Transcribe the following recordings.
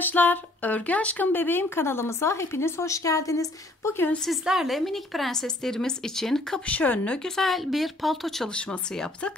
arkadaşlar. Örgü Aşkım Bebeğim kanalımıza hepiniz hoş geldiniz. Bugün sizlerle minik prenseslerimiz için kapüşönlü güzel bir palto çalışması yaptık.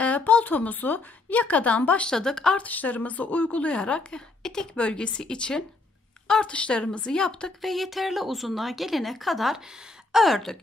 E, paltomuzu yakadan başladık. Artışlarımızı uygulayarak etek bölgesi için artışlarımızı yaptık ve yeterli uzunluğa gelene kadar ördük.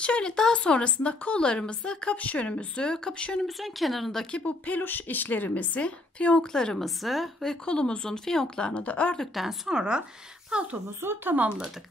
Şöyle daha sonrasında kollarımızı, kapüşönümüzü, kapüşönümüzün kenarındaki bu peluş işlerimizi, fiyonklarımızı ve kolumuzun fiyonklarını da ördükten sonra paltomuzu tamamladık.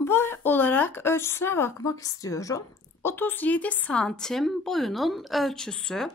Boy olarak ölçüsüne bakmak istiyorum. 37 santim boyunun ölçüsü.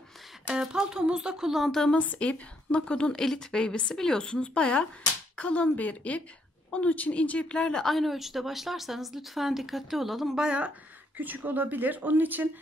E, paltomuzda kullandığımız ip Nako'nun Elite Baby'si biliyorsunuz baya kalın bir ip. Onun için ince iplerle aynı ölçüde başlarsanız lütfen dikkatli olalım. Baya küçük olabilir. Onun için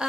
e,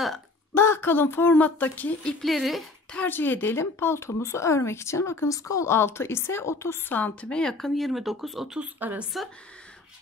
daha kalın formattaki ipleri tercih edelim paltomuzu örmek için. Bakınız kol altı ise 30 santime yakın 29-30 arası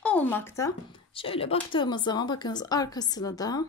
olmakta. Şöyle baktığımız zaman bakınız arkasını da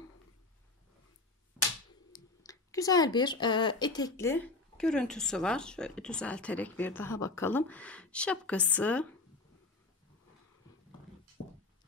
güzel bir e, etekli görüntüsü var. Şöyle düzelterek bir daha bakalım. Şapkası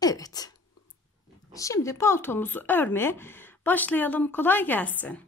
Evet. Şimdi paltomuzu örmeye başlayalım. Kolay gelsin.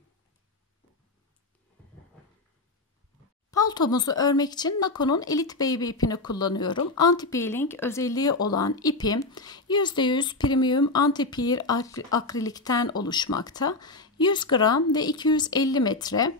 Paltomuzu örmek için Nako'nun Elite Baby ipini kullanıyorum. Anti peeling özelliği olan ipim %100 premium anti peer akrilikten oluşmakta. 100 gram ve 250 metre.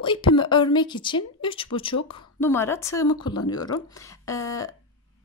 Bu ipimi örmek için 3,5 numara tığımı kullanıyorum. Ee,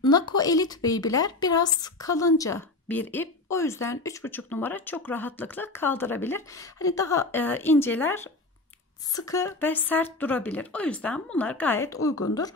Nako Elite Baby'ler biraz kalınca bir ip. O yüzden 3,5 numara çok rahatlıkla kaldırabilir. Hani daha e, inceler sıkı ve sert durabilir. O yüzden bunlar gayet uygundur.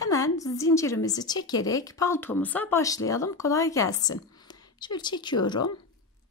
Hemen zincirimizi çekerek paltomuza başlayalım. Kolay gelsin. Şöyle çekiyorum.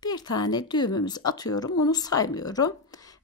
Bir tane düğümümüzü atıyorum. Onu saymıyorum.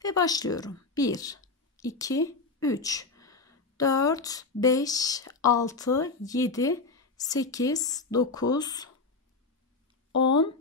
Ve başlıyorum. 1, 2, 3, 4, 5, 6, 7, 8, 9, 10,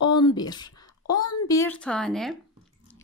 11. 11 tane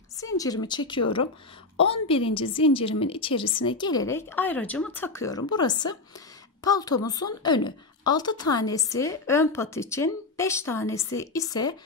zincirimi çekiyorum. 11. zincirimin içerisine gelerek ayracımı takıyorum. Burası paltomuzun önü. 6 tanesi ön pat için, 5 tanesi ise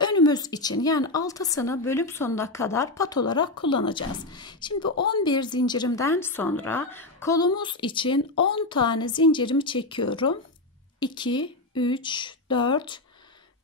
önümüz için yani altısını bölüm sonuna kadar pat olarak kullanacağız. Şimdi 11 zincirimden sonra kolumuz için 10 tane zincirimi çekiyorum. 2, 3, 4,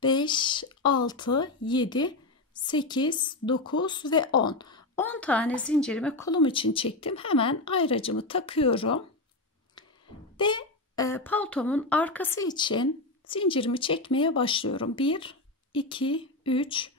5, 6, 7, 8, 9 ve 10. 10 tane zincirimi kolum için çektim. Hemen ayracımı takıyorum. Ve e, paltomun arkası için zincirimi çekmeye başlıyorum. 1, 2, 3,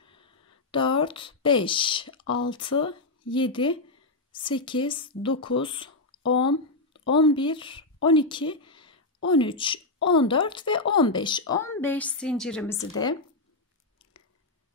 4, 5, 6, 7, 8, 9, 10, 11, 12, 13, 14 ve 15. 15 zincirimizi de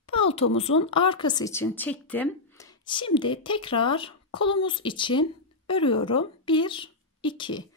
paltomuzun arkası için çektim. Şimdi tekrar kolumuz için örüyorum. 1, 2,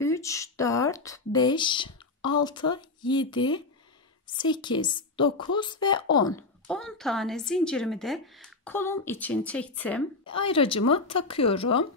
3, 4, 5, 6, 7, 8, 9 ve 10. 10 tane zincirimi de kolum için çektim. Ayracımı takıyorum.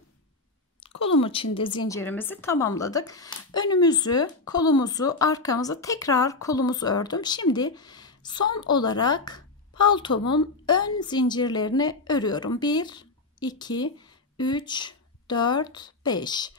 Kolum için de zincirimizi tamamladık. Önümüzü, kolumuzu, arkamızı tekrar kolumuzu ördüm. Şimdi son olarak paltomun ön zincirlerini örüyorum. 1, 2, 3, 4, 5,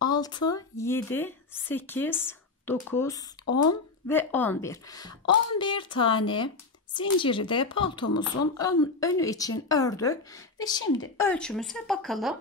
6, 7, 8, 9, 10 ve 11. 11 tane zinciri de paltomuzun ön, önü için ördük. Ve şimdi ölçümüze bakalım.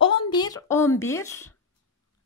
11 11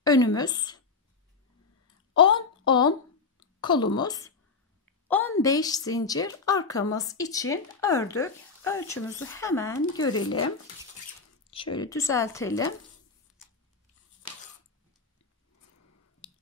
önümüz 10 10 kolumuz 15 zincir arkamız için ördük. Ölçümüzü hemen görelim. Şöyle düzeltelim.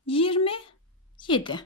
27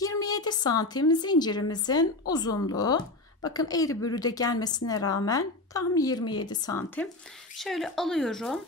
27 santim zincirimizin uzunluğu bakın eğri bölüde gelmesine rağmen tam 27 santim. Şöyle alıyorum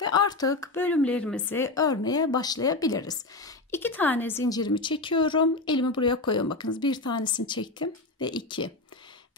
ve artık bölümlerimizi örmeye başlayabiliriz. İki tane zincirimi çekiyorum. Elimi buraya koyuyorum. Bakınız bir tanesini çektim ve iki.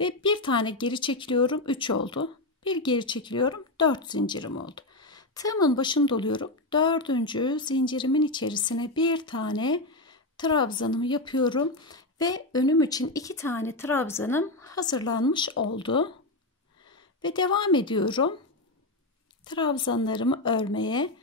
Ve bir tane geri çekiliyorum. 3 oldu. Bir geri çekiliyorum. 4 zincirim oldu Tığımın başını doluyorum. Dördüncü zincirimin içerisine bir tane trabzanımı yapıyorum ve önüm için iki tane trabzanım hazırlanmış oldu. Ve devam ediyorum. Trabzanlarımı örmeye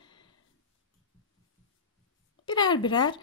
birer birer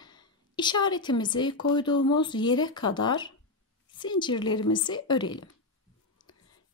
işaretimizi koyduğumuz yere kadar zincirlerimizi örelim.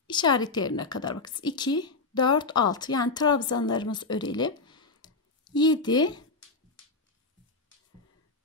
İşaret yerine kadar bakın 2 4 6 yani trabzanlarımız örelim. 7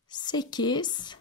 8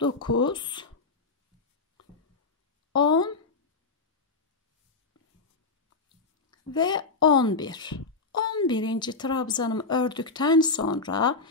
9 10 ve 11. 11. trabzanımı ördükten sonra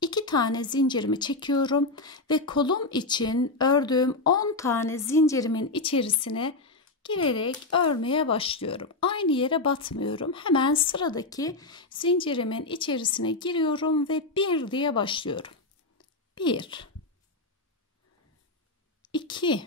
iki tane zincirimi çekiyorum ve kolum için ördüğüm 10 tane zincirimin içerisine girerek örmeye başlıyorum. Aynı yere batmıyorum. Hemen sıradaki zincirimin içerisine giriyorum ve 1 diye başlıyorum. 1 2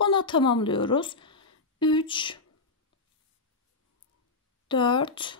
10'a tamamlıyoruz. 3 4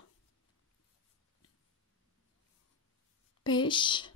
5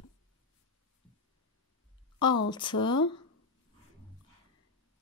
6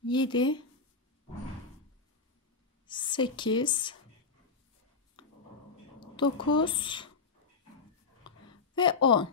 7 8 9 ve 10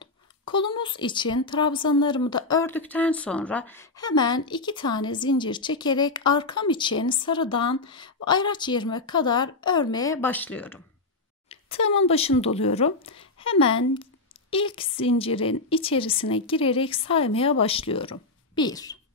kolumuz için trabzanlarımı da ördükten sonra hemen iki tane zincir çekerek arkam için sarıdan ayraç yerime kadar örmeye başlıyorum. Tığımın başını doluyorum. Hemen ilk zincirin içerisine girerek saymaya başlıyorum. 1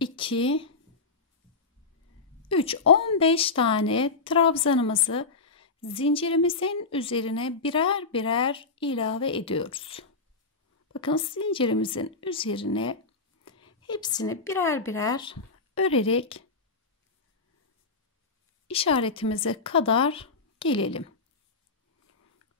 2 3 15 tane trabzanımızı zincirimizin üzerine birer birer ilave ediyoruz. Bakın zincirimizin üzerine hepsini birer birer örerek işaretimize kadar gelelim.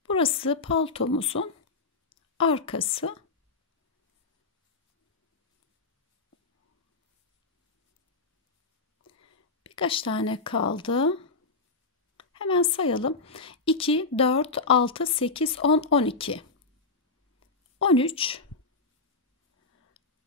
Burası paltomuzun arkası. Birkaç tane kaldı. Hemen sayalım. 2, 4, 6, 8, 10, 12. 13,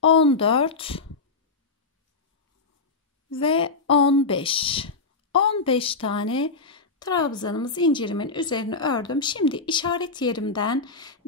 14 ve 15. 15 tane trabzanımı zincirimin üzerine ördüm. Şimdi işaret yerimden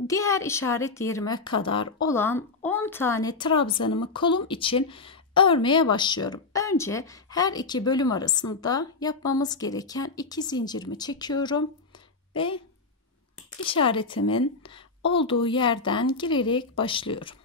diğer işaret yerime kadar olan 10 tane trabzanımı kolum için örmeye başlıyorum. Önce her iki bölüm arasında yapmamız gereken iki zincirimi çekiyorum ve işaretimin olduğu yerden girerek başlıyorum.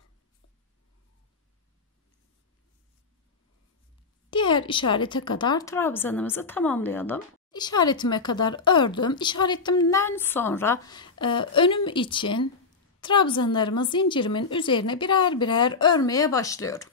Diğer işarete kadar trabzanımızı tamamlayalım. İşaretime kadar ördüm. İşaretimden sonra e, önüm için trabzanlarımı zincirimin üzerine birer birer örmeye başlıyorum.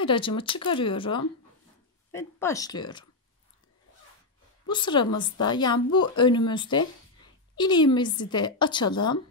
Ayracımı çıkarıyorum ve başlıyorum. Bu sıramızda yani bu önümüzde iliğimizi de açalım.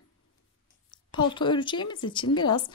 Palto öreceğimiz için biraz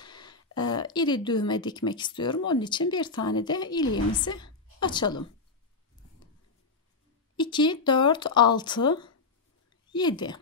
e, iri düğme dikmek istiyorum. Onun için bir tane de iliğimizi açalım. 2, 4, 6, 7.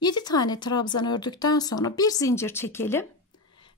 7 tane trabzan ördükten sonra bir zincir çekelim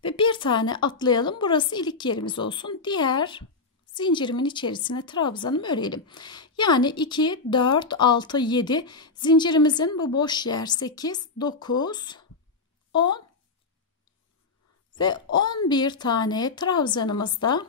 ve bir tane atlayalım. Burası ilik yerimiz olsun. Diğer zincirimin içerisine trabzanımı örelim. Yani 2, 4, 6, 7 zincirimizin bu boş yer 8, 9, 10 ve 11 tane trabzanımızda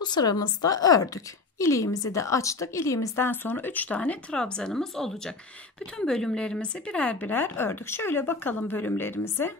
bu sıramızda ördük. İliğimizi de açtık. İliğimizden sonra 3 tane trabzanımız olacak. Bütün bölümlerimizi birer birer ördük. Şöyle bakalım bölümlerimize.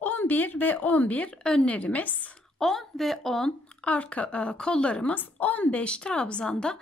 11 ve 11 önlerimiz 10 ve 10 arka e, kollarımız 15 trabzanda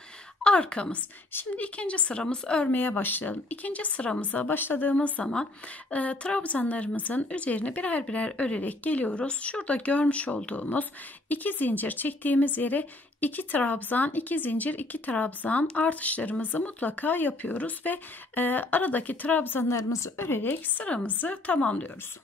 arkamız. Şimdi ikinci sıramız örmeye başlayalım. İkinci sıramıza başladığımız zaman e, trabzanlarımızın üzerine birer birer örerek geliyoruz. Şurada görmüş olduğumuz iki zincir çektiğimiz yere iki trabzan, iki zincir, iki trabzan artışlarımızı mutlaka yapıyoruz ve e, aradaki trabzanlarımızı örerek sıramızı tamamlıyoruz.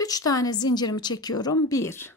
3 tane zincirimi çekiyorum. 1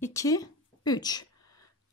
2 3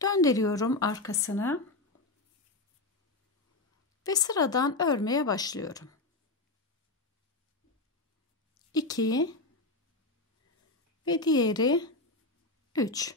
döndürüyorum arkasını ve sıradan örmeye başlıyorum. 2 ve diğeri 3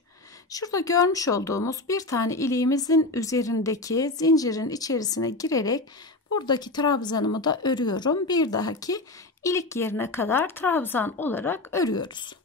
Şurada görmüş olduğumuz bir tane iliğimizin üzerindeki zincirin içerisine girerek buradaki trabzanımı da örüyorum. Bir dahaki ilik yerine kadar trabzan olarak örüyoruz.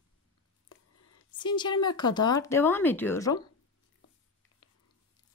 Zincirime kadar devam ediyorum.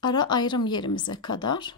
Ara ayrım yerimize kadar.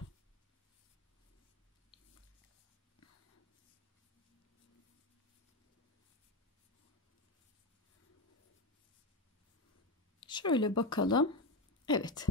Şöyle bakalım. Evet.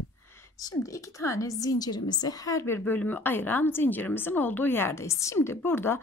Şimdi iki tane zincirimizi her bir bölümü ayıran zincirimizin olduğu yerdeyiz. Şimdi burada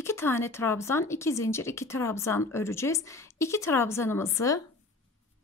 iki tane trabzan, iki zincir, iki trabzan öreceğiz. İki trabzanımızı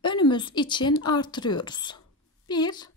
önümüz için artırıyoruz. Bir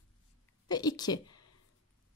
ve iki.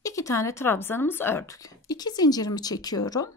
İki tane trabzanımızı ördük. İki zincirimi çekiyorum.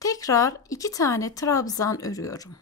Tekrar iki tane trabzan örüyorum.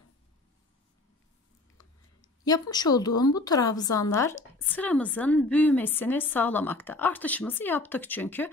Yapmış olduğum bu trabzanlar sıramızın büyümesini sağlamakta. Artışımızı yaptık çünkü.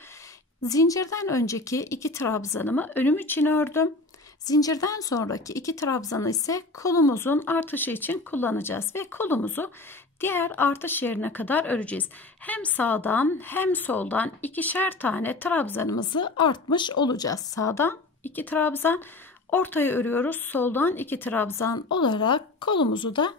Zincirden önceki iki trabzanımı önüm için ördüm. Zincirden sonraki iki trabzanı ise kolumuzun artışı için kullanacağız ve kolumuzu diğer artış yerine kadar öreceğiz. Hem sağdan hem soldan ikişer tane trabzanımızı artmış olacağız. Sağdan iki trabzan, ortaya örüyoruz. Soldan iki trabzan olarak kolumuzu da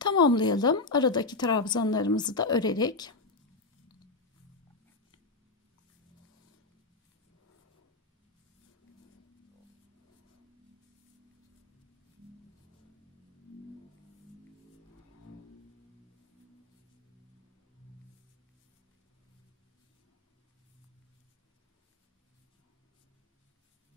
tamamlayalım. Aradaki trabzanlarımızı da örerek.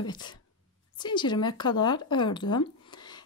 Evet. Zincirime kadar ördüm.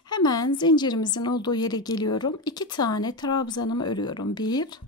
Hemen zincirimizin olduğu yere geliyorum. İki tane trabzanımı örüyorum. Bir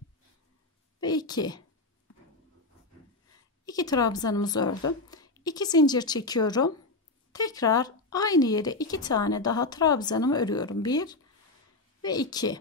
ve iki. İki trabzanımızı ördüm. İki zincir çekiyorum. Tekrar aynı yere iki tane daha trabzanımı örüyorum. Bir ve iki.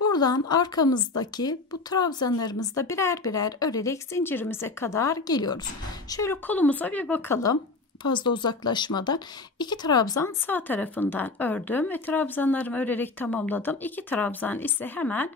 Buradan arkamızdaki bu trabzanlarımızda birer birer örerek zincirimize kadar geliyoruz. Şöyle kolumuza bir bakalım fazla uzaklaşmadan iki trabzan sağ tarafından ördüm ve trabzanlarımı örerek tamamladım. İki trabzan ise hemen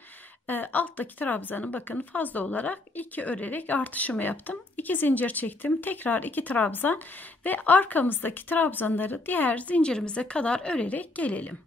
e, alttaki trabzanı bakın fazla olarak iki örerek artışımı yaptım. İki zincir çektim. Tekrar iki trabzan ve arkamızdaki trabzanları diğer zincirimize kadar örerek gelelim.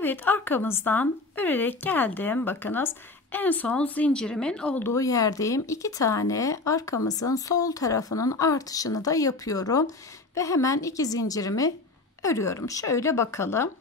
Evet arkamızdan örerek geldim. Bakınız en son zincirimin olduğu yerdeyim. İki tane arkamızın sol tarafının artışını da yapıyorum. Ve hemen iki zincirimi örüyorum. Şöyle bakalım.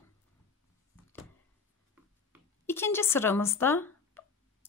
İkinci sıramızda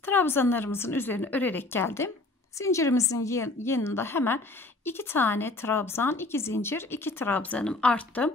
trabzanlarımızın üzerine örerek geldim. Zincirimizin yanında hemen iki tane trabzan, iki zincir, iki trabzanım arttım.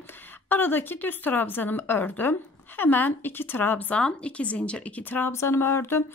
Aradaki düz trabzanımı ördüm. Hemen iki trabzan, iki zincir, iki trabzanımı ördüm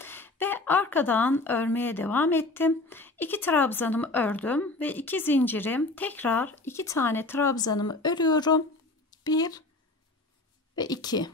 ve arkadan örmeye devam ettim. İki trabzanımı ördüm ve iki zincirim tekrar iki tane trabzanımı örüyorum. Bir ve iki.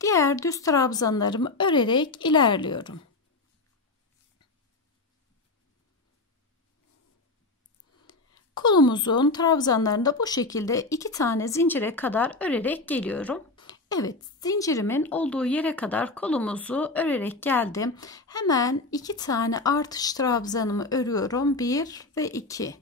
Diğer düz trabzanlarımı örerek ilerliyorum. Kolumuzun trabzanlarında bu şekilde iki tane zincire kadar örerek geliyorum. Evet zincirimin olduğu yere kadar kolumuzu örerek geldim. Hemen iki tane artış trabzanımı örüyorum. Bir ve iki.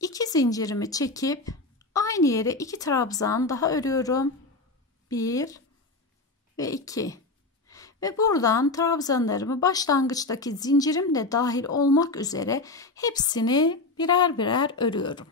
İki zincirimi çekip aynı yere iki trabzan daha örüyorum. Bir ve iki. Ve buradan trabzanlarımı başlangıçtaki zincirimle dahil olmak üzere hepsini birer birer örüyorum.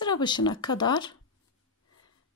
Sıra başına kadar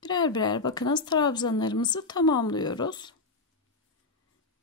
birer birer bakınız trabzanlarımızı tamamlıyoruz.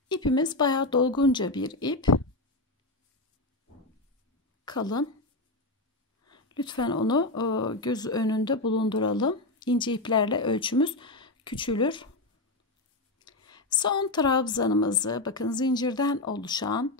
İpimiz bayağı dolgunca bir ip. Kalın. Lütfen onu e, göz önünde bulunduralım. İnce iplerle ölçümüz küçülür. Son trabzanımızı bakın zincirden oluşan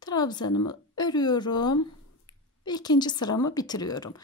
trabzanımı örüyorum ve ikinci sıramı bitiriyorum.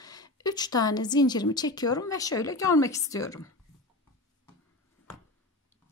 3 tane zincirimi çekiyorum ve şöyle görmek istiyorum.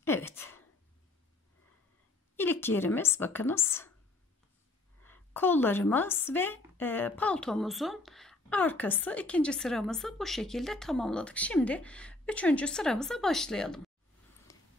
Evet. İlik yerimiz bakınız. Kollarımız ve e, paltomuzun arkası ikinci sıramızı bu şekilde tamamladık. Şimdi üçüncü sıramıza başlayalım.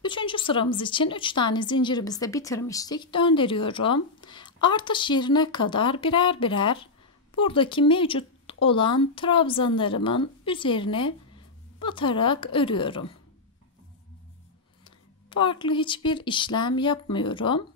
Üçüncü sıramız için üç tane zincirimizde bitirmiştik. Döndürüyorum. Artış yerine kadar birer birer buradaki mevcut olan trabzanlarımın üzerine batarak örüyorum. Farklı hiçbir işlem yapmıyorum.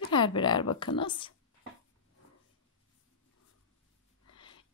Birer birer bakınız.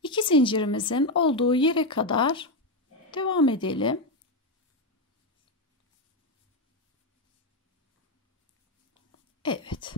İki zincirimizin olduğu yere kadar devam edelim. Evet.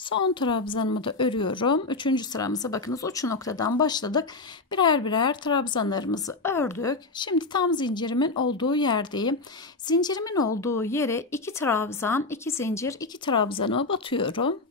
Son trabzanımı da örüyorum. Üçüncü sıramıza bakınız uç noktadan başladık. Birer birer trabzanlarımızı ördük. Şimdi tam zincirimin olduğu yerdeyim. Zincirimin olduğu yere iki trabzan, iki zincir, iki trabzanı batıyorum.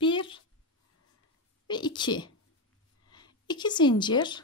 Bir ve iki. İki zincir.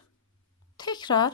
Tekrar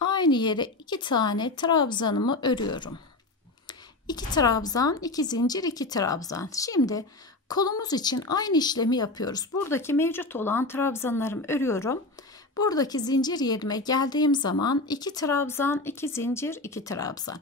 aynı yere iki tane trabzanımı örüyorum. 2 trabzan, 2 zincir, 2 trabzan. Şimdi kolumuz için aynı işlemi yapıyoruz. Buradaki mevcut olan trabzanlarımı örüyorum. Buradaki zincir yerime geldiğim zaman 2 trabzan, 2 zincir, 2 trabzan.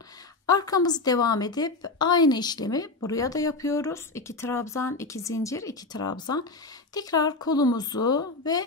Arkamız devam edip aynı işlemi buraya da yapıyoruz. 2 trabzan, 2 zincir, 2 trabzan. Tekrar kolumuzu ve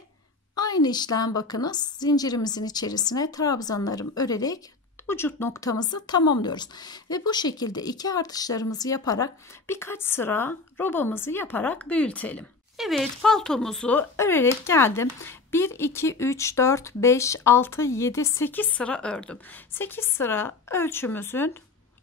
aynı işlem bakınız zincirimizin içerisine trabzanlarım örerek ucut noktamızı tamamlıyoruz. Ve bu şekilde iki artışlarımızı yaparak birkaç sıra robamızı yaparak büyütelim. Evet paltomuzu örerek geldim. 1, 2, 3, 4, 5, 6, 7, 8 sıra ördüm. 8 sıra ölçümüzün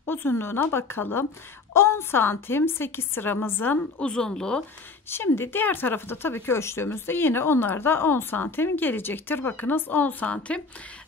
uzunluğuna bakalım. 10 santim 8 sıramızın uzunluğu. Şimdi diğer tarafı da tabii ki ölçtüğümüzde yine onlar da 10 santim gelecektir. Bakınız 10 santim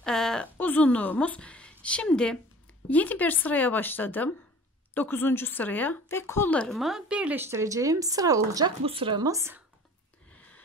e, uzunluğumuz. Şimdi yeni bir sıraya başladım. 9. sıraya ve kollarımı birleştireceğim sıra olacak bu sıramız.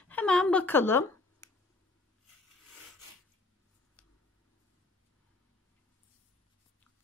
Hemen bakalım.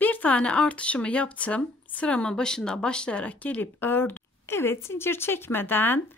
Bir tane artışımı yaptım. Sıramın başında başlayarak gelip ördüm. Evet zincir çekmeden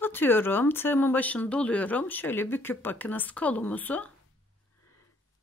batıyorum. Tığımın başını doluyorum. Şöyle büküp bakınız kolumuzu.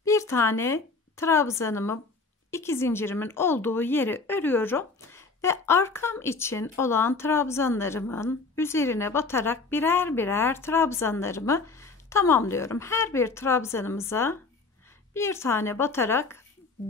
Bir tane trabzanımı iki zincirimin olduğu yeri örüyorum ve arkam için olan trabzanlarımın üzerine batarak birer birer trabzanlarımı tamamlıyorum. Her bir trabzanımıza bir tane batarak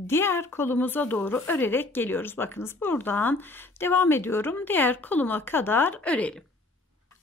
diğer kolumuza doğru örerek geliyoruz. Bakınız buradan devam ediyorum. Diğer koluma kadar örelim.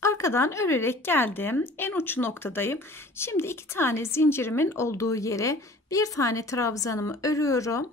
Arkadan örerek geldim. En uç noktadayım. Şimdi iki tane zincirimin olduğu yere bir tane trabzanımı örüyorum.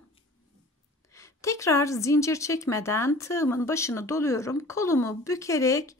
Tekrar zincir çekmeden tığımın başını doluyorum. Kolumu bükerek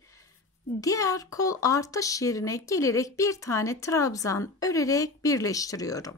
diğer kol artış yerine gelerek bir tane trabzan örerek birleştiriyorum.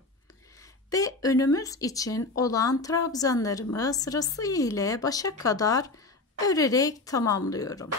Ve önümüz için olan trabzanlarımı sırası ile başa kadar örerek tamamlıyorum.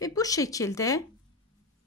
Ve bu şekilde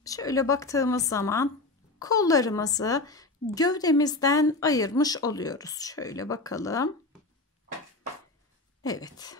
şöyle baktığımız zaman kollarımızı gövdemizden ayırmış oluyoruz. Şöyle bakalım. Evet.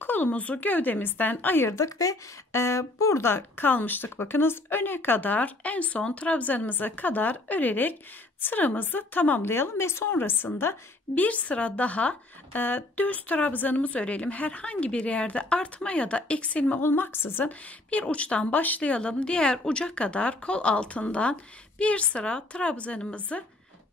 Kolumuzu gövdemizden ayırdık ve e, burada kalmıştık. Bakınız öne kadar en son trabzanımıza kadar örerek sıramızı tamamlayalım ve sonrasında bir sıra daha e, düz trabzanımız örelim. Herhangi bir yerde artma ya da eksilme olmaksızın bir uçtan başlayalım. Diğer uca kadar kol altından bir sıra trabzanımızı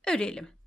örelim.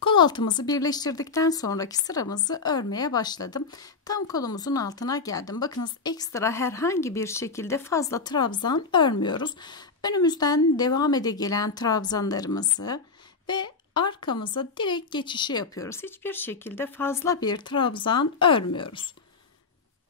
Kol altımızı birleştirdikten sonraki sıramızı örmeye başladım. Tam kolumuzun altına geldim. Bakınız ekstra herhangi bir şekilde fazla trabzan örmüyoruz. Önümüzden devam ede gelen trabzanlarımızı ve arkamıza direkt geçişi yapıyoruz. Hiçbir şekilde fazla bir trabzan örmüyoruz.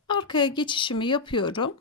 Arkaya geçişimi yapıyorum.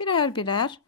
Birer birer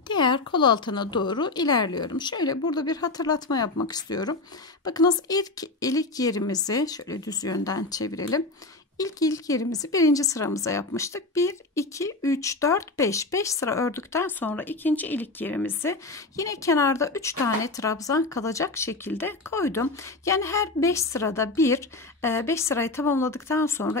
diğer kol altına doğru ilerliyorum. Şöyle burada bir hatırlatma yapmak istiyorum. Bakınız ilk ilik yerimizi şöyle düz yönden çevirelim. İlk ilk yerimizi birinci sıramıza yapmıştık. 1, 2, 3, 4, 5. 5 sıra ördükten sonra ikinci ilk yerimizi yine kenarda 3 tane trabzan kalacak şekilde koydum. Yani her 5 sırada bir 5 e, sırayı tamamladıktan sonra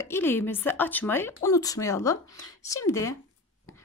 ileğimizi açmayı unutmayalım. Şimdi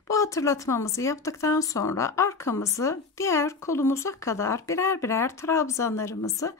bu hatırlatmamızı yaptıktan sonra arkamızı diğer kolumuza kadar birer birer trabzanlarımızı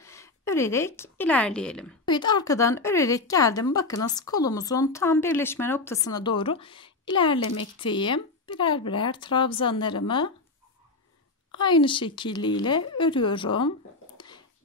örerek ilerleyelim. Evet arkadan örerek geldim. Bakınız kolumuzun tam birleşme noktasına doğru ilerlemekteyim. Birer birer trabzanlarımı aynı şekilliyle örüyorum.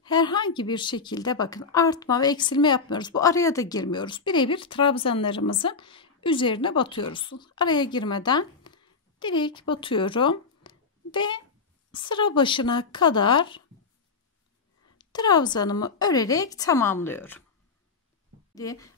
Herhangi bir şekilde bakın artma ve eksilme yapmıyoruz. Bu araya da girmiyoruz. Birebir trabzanlarımızın üzerine batıyoruz. Araya girmeden direkt batıyorum ve sıra başına kadar trabzanımı örerek tamamlıyorum.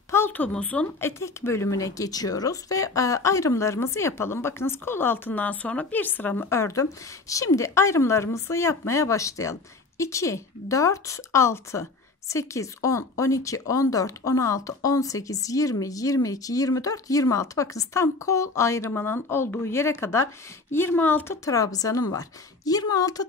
Paltomuzun etek bölümüne geçiyoruz ve e, ayrımlarımızı yapalım. Bakınız kol altından sonra bir sıramı ördüm. Şimdi ayrımlarımızı yapmaya başlayalım. 2, 4, 6, 8, 10, 12, 14, 16, 18, 20, 22, 24, 26. Bakınız tam kol ayrımının olduğu yere kadar 26 trabzanım var. 26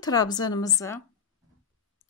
trabzanımızı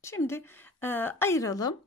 şimdi e, ayıralım.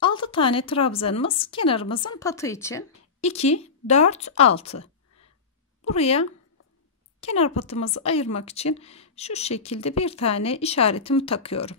6 tane trabzanımız kenarımızın patı için 2, 4, 6. Buraya kenar patımızı ayırmak için şu şekilde bir tane işaretimi takıyorum.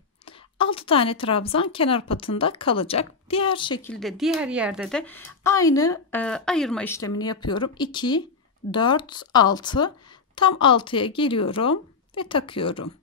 6 tane trabzan kenar patında kalacak. Diğer şekilde diğer yerde de aynı e, ayırma işlemini yapıyorum. 2, 4, 6. Tam 6'ya geliyorum ve takıyorum.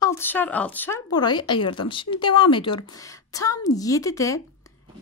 Altışar altışar burayı ayırdım. Şimdi devam ediyorum. Tam 7'de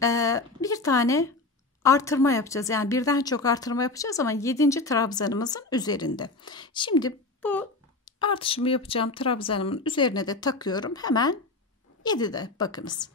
e, bir tane artırma yapacağız. Yani birden çok artırma yapacağız ama 7. trabzanımızın üzerinde. Şimdi bu artışımı yapacağım trabzanımın üzerine de takıyorum. Hemen 7'de bakınız.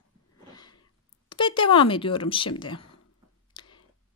Ve devam ediyorum şimdi.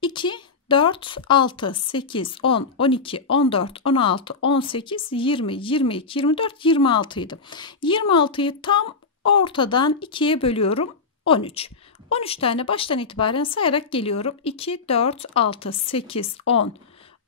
2, 4, 6, 8, 10, 12, 14, 16, 18, 20, 22, 24, 26 idi. 26'yı tam ortadan 2'ye bölüyorum. 13. 13 tane baştan itibaren sayarak geliyorum. 2, 4, 6, 8, 10,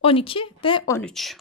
12 ve 13.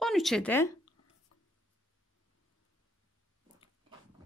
13'e de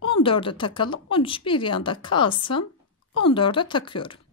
14'e takalım. 13 bir yanda kalsın. 14'e takıyorum.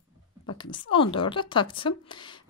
Bakınız 14'e taktım.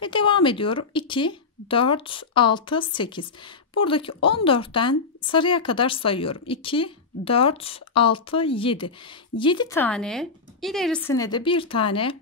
Ve devam ediyorum. 2, 4, 6, 8. Buradaki 14'ten sarıya kadar sayıyorum. 2, 4, 6, 7. 7 tane ilerisine de bir tane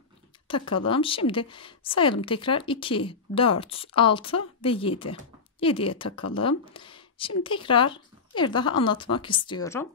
takalım. Şimdi sayalım tekrar. 2, 4, 6 ve 7. 7'ye takalım. Şimdi tekrar bir daha anlatmak istiyorum.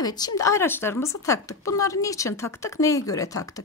Evet şimdi ayraçlarımızı taktık. Bunları niçin taktık? Neye göre taktık?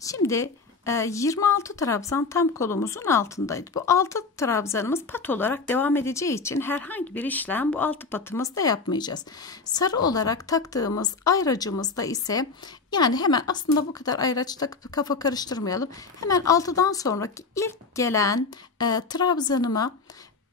Şimdi 26 e, trabzan tam kolumuzun altındaydı. Bu 6 trabzanımız pat olarak devam edeceği için herhangi bir işlem bu altı patımızda yapmayacağız. Sarı olarak taktığımız ayracımızda ise yani hemen aslında bu kadar ayraçta kafa karıştırmayalım. Hemen 6'dan sonraki ilk gelen e, trabzanıma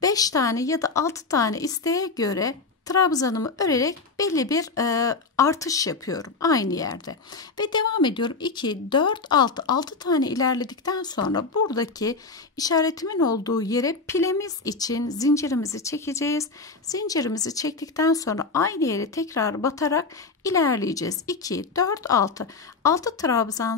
5 tane ya da 6 tane isteğe göre trabzanımı örerek belli bir e, artış yapıyorum aynı yerde. Ve devam ediyorum. 2, 4, 6, 6 tane ilerledikten sonra buradaki işaretimin olduğu yere pilemiz için zincirimizi çekeceğiz. Zincirimizi çektikten sonra aynı yere tekrar batarak ilerleyeceğiz. 2, 4, 6. 6 trabzan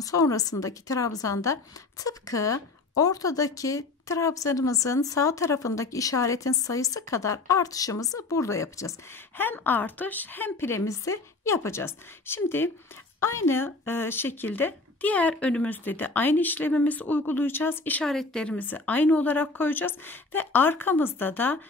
sonrasındaki trabzanda tıpkı ortadaki trabzanımızın sağ tarafındaki işaretin sayısı kadar artışımızı burada yapacağız. Hem artış hem pilemizi yapacağız. Şimdi aynı e, şekilde diğer önümüzde de aynı işlemimizi uygulayacağız. İşaretlerimizi aynı olarak koyacağız ve arkamızda da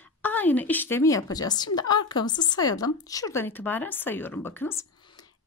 aynı işlemi yapacağız. Şimdi arkamızı sayalım. Şuradan itibaren sayıyorum bakınız.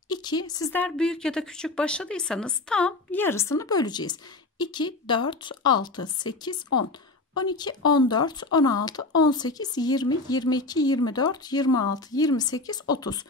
2 sizler büyük ya da küçük başladıysanız tam yarısını böleceğiz. 2, 4, 6, 8, 10. 12, 14, 16, 18, 20, 22, 24, 26, 28, 30.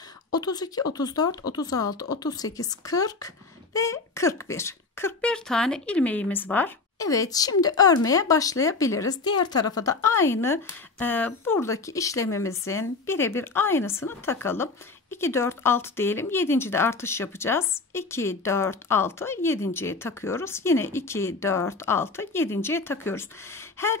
32, 34, 36, 38, 40 ve 41. 41 tane ilmeğimiz var. Evet şimdi örmeye başlayabiliriz. Diğer tarafa da aynı e, buradaki işlemimizin birebir aynısını takalım. 2, 4, 6 diyelim. 7. de artış yapacağız. 2, 4, 6, 7.ye takıyoruz. Yine 2, 4, 6, 7.ye takıyoruz. Her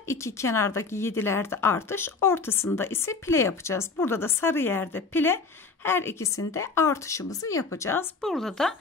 iki kenardaki 7'lerde artış, ortasında ise pile yapacağız. Burada da sarı yerde pile, her ikisinde artışımızı yapacağız. Burada da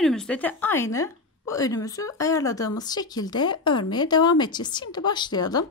önümüzde de aynı bu önümüzü ayarladığımız şekilde örmeye devam edeceğiz. Şimdi başlayalım.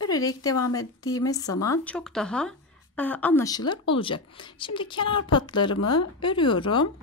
Örerek devam ettiğimiz zaman çok daha anlaşılır olacak. Şimdi kenar patlarımı örüyorum.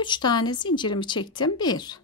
3 tane zincirimi çektim. 1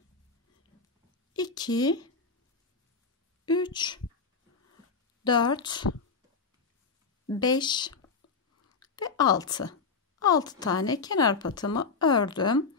2 3 4 5 ve 6 6 tane kenar patımı ördüm.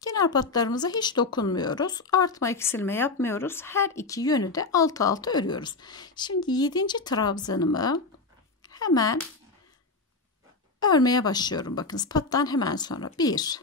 Kenar patlarımıza hiç dokunmuyoruz. Artma eksilme yapmıyoruz. Her iki yönü de alt alta örüyoruz. Şimdi 7. trabzanımı hemen örmeye başlıyorum. Bakınız pattan hemen sonra 1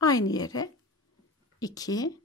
aynı yere 2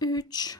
3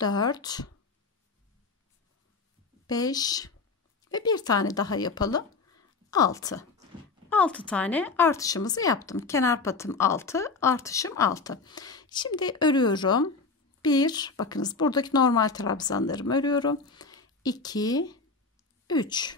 4 5 ve bir tane daha yapalım. 6 6 tane artışımızı yaptım. Kenar patım 6, artışım 6. Şimdi örüyorum. 1, bakınız buradaki normal trabzanlarımı örüyorum. 2, 3.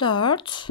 Dört,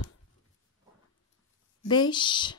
beş,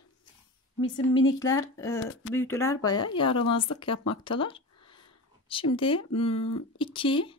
bizim minikler e, büyüdüler baya yaramazlık yapmaktalar. Şimdi iki,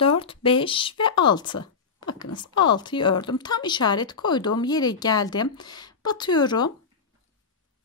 4, 5 ve 6. Bakınız 6'yı ördüm. Tam işaret koyduğum yere geldim. Batıyorum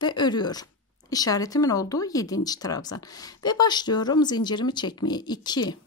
ve örüyorum. İşaretimin olduğu 7. trabzan. Ve başlıyorum zincirimi çekmeye. 2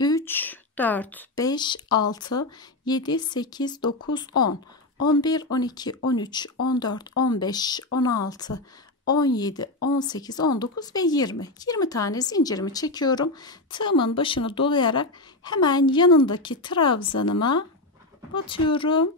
3 4 5 6 7 8 9 10 11 12 13 14 15 16 17, 18, 19 ve 20. 20 tane zincirimi çekiyorum. Tığımın başını dolayarak hemen yanındaki trabzanıma batıyorum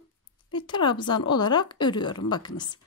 ve trabzan olarak örüyorum. Bakınız.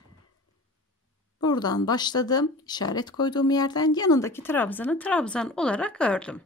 Buradan başladım. İşaret koyduğum yerden yanındaki trabzanı trabzan olarak ördüm.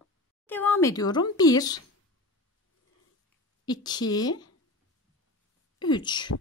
Devam ediyorum. 1 2 3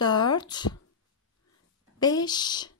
4 5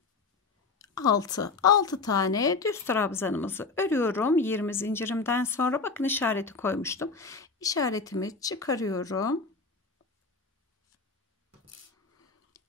6 6 tane düz trabzanımızı örüyorum 20 zincirimden sonra bakın işareti koymuştum işaretimi çıkarıyorum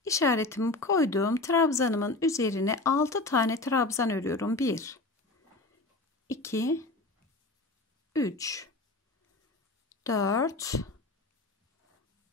işaretimi koyduğum trabzanımın üzerine 6 tane trabzan örüyorum 1 2 3 4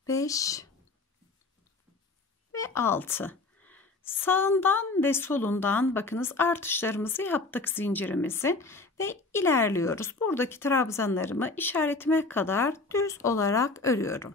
5 ve 6 Sağından ve solundan bakınız artışlarımızı yaptık zincirimizi ve ilerliyoruz. Buradaki trabzanlarımı işaretime kadar düz olarak örüyorum.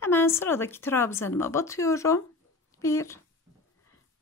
Hemen sıradaki trabzanıma batıyorum. Bir.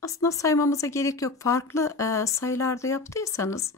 Aslında saymamıza gerek yok. Farklı e, sayılarda yaptıysanız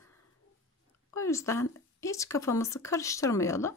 o yüzden hiç kafamızı karıştırmayalım.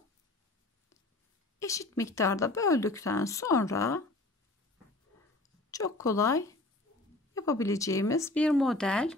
Eşit miktarda böldükten sonra çok kolay yapabileceğimiz bir model.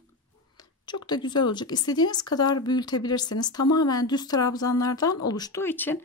Çok da güzel olacak. İstediğiniz kadar büyütebilirsiniz. Tamamen düz trabzanlardan oluştuğu için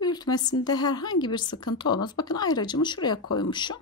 büyütmesinde herhangi bir sıkıntı olmaz. Bakın ayracımı şuraya koymuşum.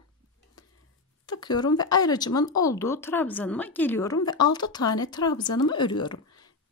Takıyorum ve ayracımın olduğu trabzanıma geliyorum ve 6 tane trabzanımı örüyorum.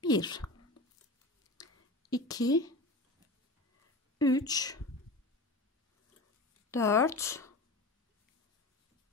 1 2 3 4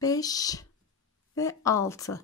5 ve 6.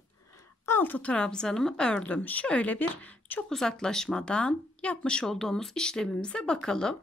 6 trabzanımı ördüm. Şöyle bir çok uzaklaşmadan yapmış olduğumuz işlemimize bakalım.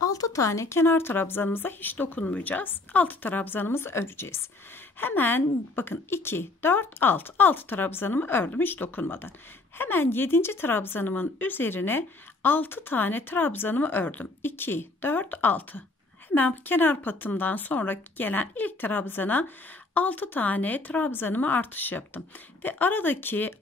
6 tane kenar trabzanımıza hiç dokunmayacağız. 6 trabzanımızı öreceğiz. Hemen bakın 2, 4, 6. 6 trabzanımı ördüm hiç dokunmadan. Hemen 7. trabzanımın üzerine 6 tane trabzanımı ördüm. 2, 4, 6. Hemen kenar patımdan sonra gelen ilk trabzana 6 tane trabzanımı artış yaptım. Ve aradaki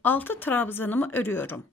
6 trabzanımı örüyorum.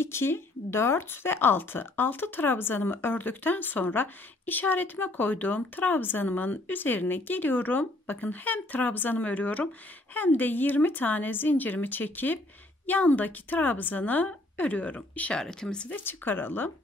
2, 4 ve 6. 6 trabzanımı ördükten sonra işaretime koyduğum trabzanımın üzerine geliyorum. Bakın hem trabzanımı örüyorum hem de 20 tane zincirimi çekip yandaki trabzanı örüyorum. İşaretimizi de çıkaralım.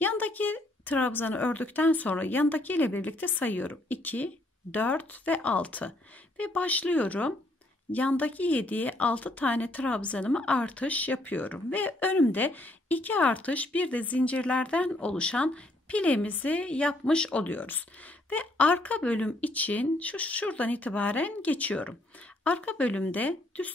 Yandaki trabzanı ördükten sonra yandaki ile birlikte sayıyorum. 2, 4 ve 6 ve başlıyorum. Yandaki 7'ye 6 tane trabzanımı artış yapıyorum ve önümde 2 artış bir de zincirlerden oluşan pilemizi yapmış oluyoruz. Ve arka bölüm için şu şuradan itibaren geçiyorum. Arka bölümde düz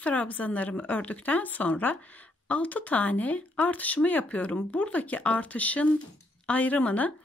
trabzanlarımı ördükten sonra 6 tane artışımı yapıyorum. Buradaki artışın ayrımını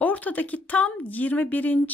ortadaki tam 21.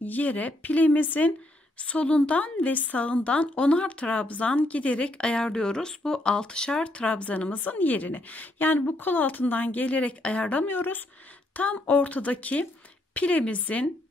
yere pilemizin solundan ve sağından onar trabzan giderek ayarlıyoruz bu altışar trabzanımızın yerini. Yani bu kol altından gelerek ayarlamıyoruz. Tam ortadaki pilemizin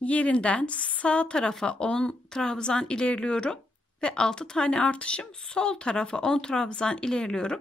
yerinden sağ tarafa 10 trabzan ilerliyorum ve 6 tane artışım sol tarafa 10 trabzan ilerliyorum.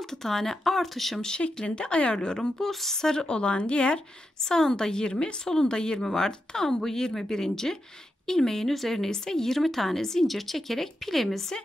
6 tane artışım şeklinde ayarlıyorum. Bu sarı olan yer sağında 20 solunda 20 vardı. Tam bu 21. ilmeğin üzerine ise 20 tane zincir çekerek pilemizi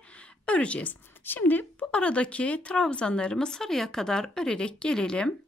öreceğiz. Şimdi bu aradaki trabzanlarımı sarıya kadar örerek gelelim.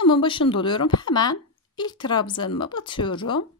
Tığımın başını doluyorum. Hemen ilk trabzanıma batıyorum.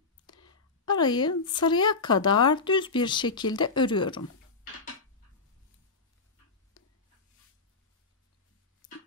Arayı sarıya kadar düz bir şekilde örüyorum.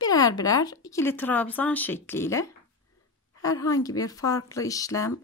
Birer birer ikili trabzan şekliyle herhangi bir farklı işlem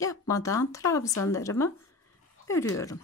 yapmadan trabzanlarımı örüyorum.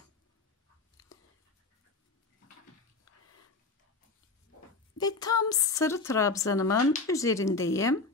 Ve tam sarı trabzanımın üzerindeyim.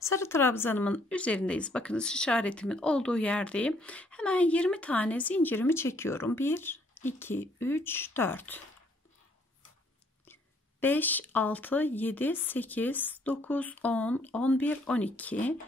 Sarı trabzanımın üzerindeyiz. Bakınız işaretimin olduğu yerdeyim. Hemen 20 tane zincirimi çekiyorum. 1, 2, 3, 4. 5, 6, 7, 8, 9, 10, 11, 12,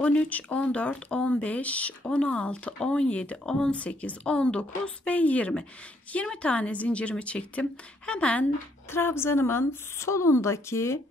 13, 14, 15, 16, 17, 18, 19 ve 20. 20 tane zincirimi çektim. Hemen trabzanımın solundaki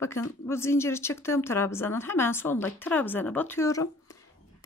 bakın bu zinciri çıktığım trabzanın hemen solundaki trabzana batıyorum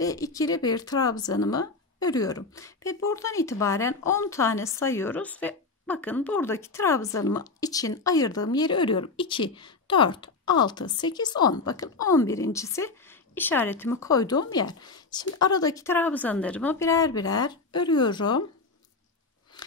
ve ikili bir trabzanımı örüyorum. Ve buradan itibaren 10 tane sayıyoruz ve bakın buradaki trabzanımı için ayırdığım yeri örüyorum. 2, 4, 6, 8, 10. Bakın 11.si işaretimi koyduğum yer. Şimdi aradaki trabzanlarımı birer birer örüyorum.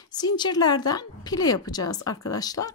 Zincirlerden pile yapacağız arkadaşlar.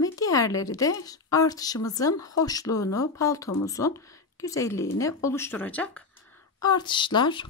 Ve diğerleri de artışımızın hoşluğunu, paltomuzun güzelliğini oluşturacak artışlar.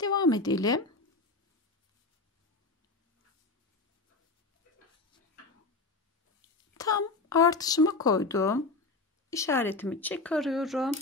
Devam edelim. Tam artışımı koydum işaretimi çıkarıyorum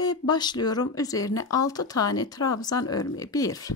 ve başlıyorum üzerine 6 tane trabzan örmeye 1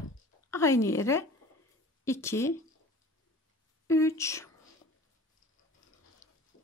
aynı yere. 2 3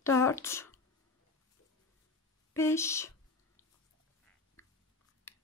4 5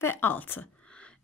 ve 6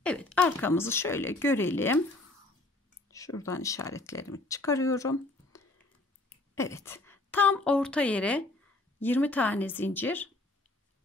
Evet arkamızı şöyle görelim. Şuradan işaretlerimi çıkarıyorum. Evet tam orta yere 20 tane zincir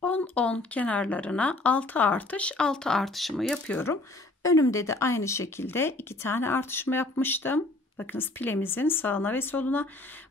10-10 kenarlarına 6 artış 6 artışımı yapıyorum. Önümde de aynı şekilde 2 tane artışımı yapmıştım. Bakınız pilemizin sağına ve soluna.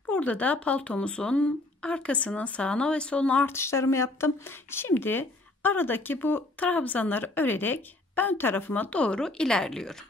Burada da paltomuzun arkasının sağına ve soluna artışlarımı yaptım. Şimdi aradaki bu trabzanları örerek ön tarafıma doğru ilerliyorum.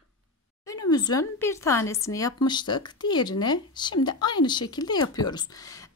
Önümüzün bir tanesini yapmıştık. Diğerini şimdi aynı şekilde yapıyoruz.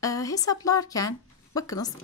Ee, hesaplarken bakınız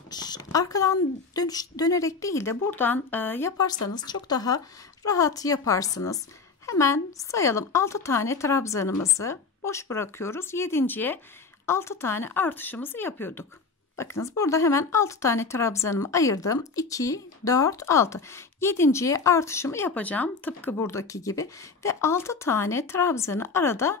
arkadan dönüş, dönerek değil de buradan e, yaparsanız çok daha rahat yaparsınız. Hemen sayalım 6 tane trabzanımızı boş bırakıyoruz. 7.ye 6 tane artışımızı yapıyorduk. Bakınız burada hemen 6 tane trabzanımı ayırdım. 2, 4, 6. 7.ye artışımı yapacağım. Tıpkı buradaki gibi. Ve 6 tane trabzanı arada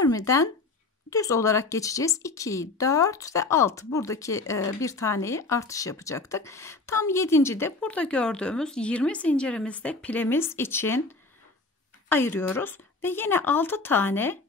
örmeden düz olarak geçeceğiz. 2, 4 ve 6. Buradaki e, bir taneyi artış yapacaktık. Tam 7. de burada gördüğümüz 20 zincirimizde pilemiz için ayırıyoruz. Ve yine 6 tane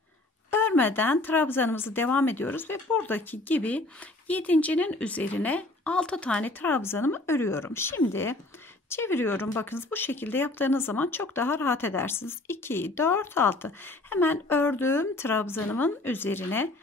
örmeden trabzanımızı devam ediyoruz. Ve buradaki gibi 7.'nin üzerine 6 tane trabzanımı örüyorum. Şimdi Çeviriyorum. Bakınız bu şekilde yaptığınız zaman çok daha rahat edersiniz. 2, 4, 6. Hemen ördüğüm trabzanımın üzerine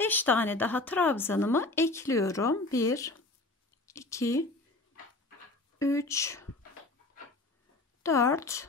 5 tane daha trabzanımı ekliyorum. 1, 2, 3, 4,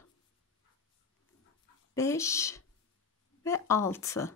5 ve 6.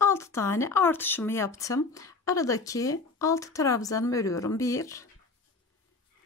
6 tane artışımı yaptım. Aradaki 6 trabzanımı örüyorum. 1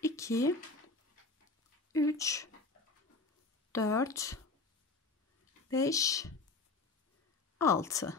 2 3 4 5 6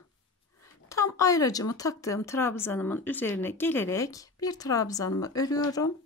Tam ayracımı taktığım trabzanımın üzerine gelerek bir trabzanımı örüyorum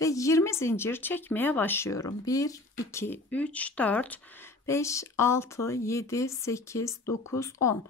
ve 20 zincir çekmeye başlıyorum. 1 2 3 4 5 6 7 8 9 10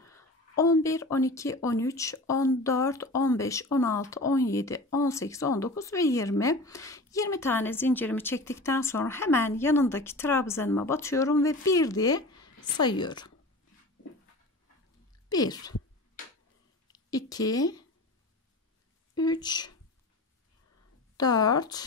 11, 12, 13, 14, 15, 16, 17, 18, 19 ve 20. 20 tane zincirimi çektikten sonra hemen yanındaki trabzanıma batıyorum ve 1 diye sayıyorum. 1 2 3 4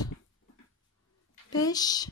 5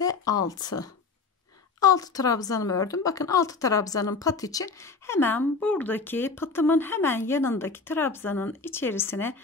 ve 6 6 trabzanımı ördüm. Bakın 6 trabzanın pat için hemen buradaki patımın hemen yanındaki trabzanın içerisine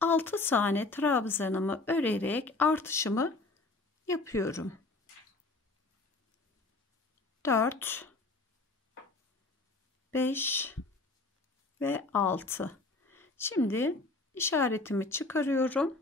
6 tane trabzanımı örerek artışımı yapıyorum. 4 5 ve 6. Şimdi işaretimi çıkarıyorum.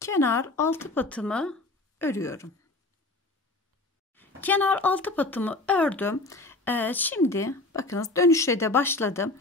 Kenar altı patımı örüyorum. Kenar altı patımı ördüm. Ee, şimdi bakınız dönüşe de başladım.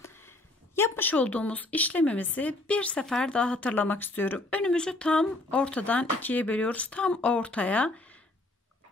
Yapmış olduğumuz işlemimizi bir sefer daha hatırlamak istiyorum. Önümüzü tam ortadan ikiye bölüyoruz. Tam ortaya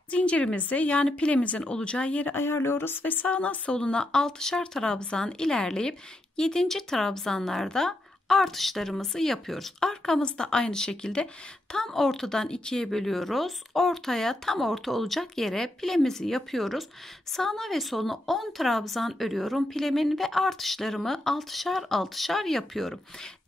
zincirimizi yani pilemizin olacağı yeri ayarlıyoruz ve sağına soluna altışar trabzan ilerleyip 7. trabzanlarda artışlarımızı yapıyoruz. Arkamızda aynı şekilde tam ortadan ikiye bölüyoruz. Ortaya tam orta olacak yere pilemizi yapıyoruz. Sağına ve soluna 10 trabzan örüyorum. Pilemin ve artışlarımı altışar altışar yapıyorum.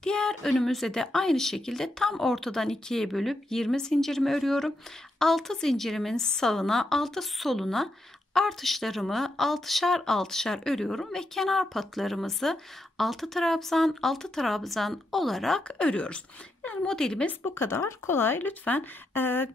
Diğer önümüze de aynı şekilde tam ortadan ikiye bölüp 20 zincirimi örüyorum. 6 zincirimin sağına 6 soluna artışlarımı altışar altışar örüyorum ve kenar patlarımızı 6 trabzan 6 trabzan olarak örüyoruz. Yani modelimiz bu kadar kolay. Lütfen e,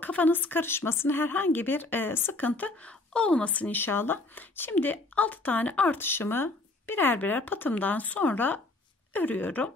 kafanız karışmasın. Herhangi bir e, sıkıntı olmasın inşallah. Şimdi 6 tane artışımı birer birer patımdan sonra örüyorum.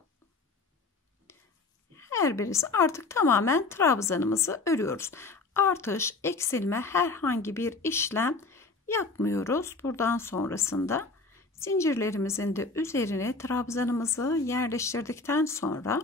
Her birisi artık tamamen trabzanımızı örüyoruz artış, eksilme herhangi bir işlem yapmıyoruz. Buradan sonrasında zincirlerimizin de üzerine trabzanımızı yerleştirdikten sonra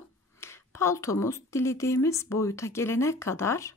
paltomuz dilediğimiz boyuta gelene kadar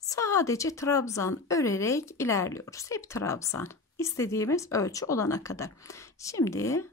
sadece trabzan örerek ilerliyoruz. Hep trabzan istediğimiz ölçü olana kadar. Şimdi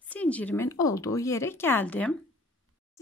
zincirimin olduğu yere geldim.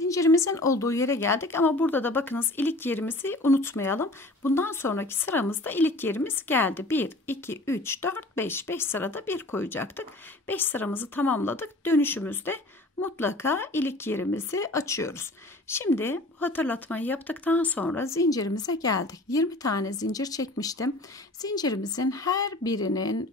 Zincirimizin olduğu yere geldik ama burada da bakınız ilik yerimizi unutmayalım. Bundan sonraki sıramızda ilik yerimiz geldi. 1, 2, 3, 4, 5. 5 sırada 1 koyacaktık. 5 sıramızı tamamladık. Dönüşümüzde mutlaka ilik yerimizi açıyoruz. Şimdi hatırlatmayı yaptıktan sonra zincirimize geldik. 20 tane zincir çekmiştim. Zincirimizin her birinin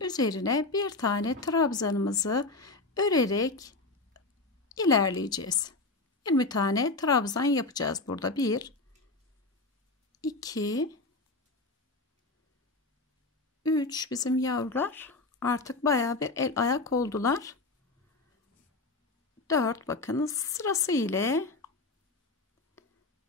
üzerine bir tane trabzanımızı örerek ilerleyeceğiz. 20 tane trabzan yapacağız burada. 1 2 3 bizim yavrular artık baya bir el ayak oldular. 4 bakınız sırası ile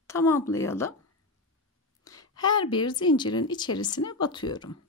tamamlayalım. Her bir zincirin içerisine batıyorum.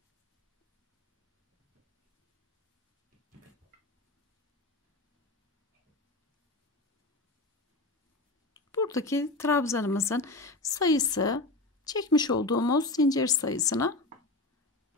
Buradaki trabzanımızın sayısı çekmiş olduğumuz zincir sayısına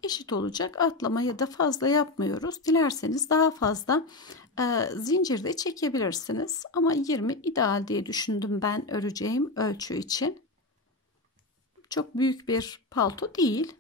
eşit olacak. Atlama ya da fazla yapmıyoruz. Dilerseniz daha fazla e, zincir de çekebilirsiniz. Ama 20 ideal diye düşündüm ben öreceğim ölçü için. Çok büyük bir palto değil.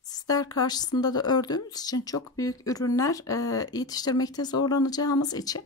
Sizler karşısında da ördüğümüz için çok büyük ürünler e, yetiştirmekte zorlanacağımız için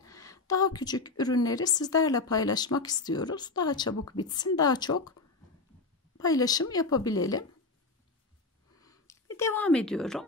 daha küçük ürünleri sizlerle paylaşmak istiyoruz. Daha çabuk bitsin, daha çok paylaşım yapabilelim. Ve devam ediyorum.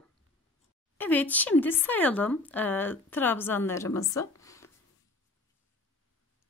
Evet şimdi sayalım e, trabzanlarımızı.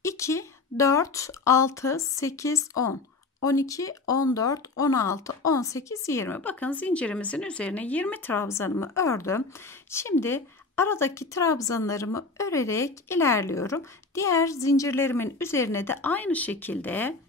2, 4, 6, 8, 10. 12, 14, 16, 18, 20. Bakın zincirimizin üzerine 20 trabzanımı ördüm. Şimdi aradaki trabzanlarımı örerek ilerliyorum. Diğer zincirlerimin üzerine de aynı şekilde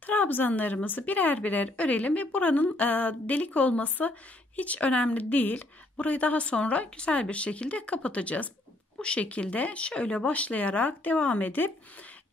trabzanlarımızı birer birer örelim ve buranın e, delik olması hiç önemli değil. Burayı daha sonra güzel bir şekilde kapatacağız. Bu şekilde şöyle başlayarak devam edip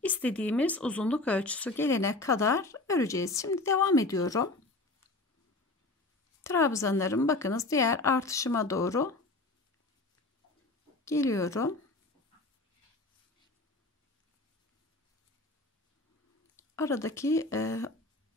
istediğimiz uzunluk ölçüsü gelene kadar öreceğiz. Şimdi devam ediyorum. Trabzanlarım bakınız diğer artışıma doğru geliyorum. Aradaki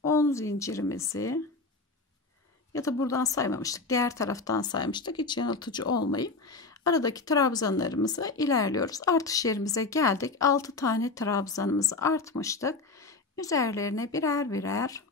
10 e, zincirimizi ya da buradan saymamıştık. Diğer taraftan saymıştık. Hiç yanıltıcı olmayayım. Aradaki trabzanlarımızı ilerliyoruz. Artış yerimize geldik. 6 tane trabzanımızı artmıştık. Üzerlerine birer birer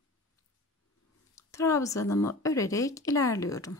trabzanımı örerek ilerliyorum.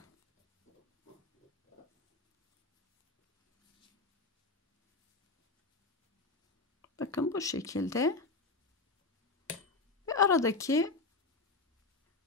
Bakın bu şekilde. Ve aradaki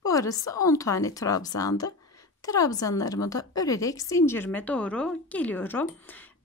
bu arası 10 tane trabzandı. Trabzanlarımı da örerek zincirime doğru geliyorum.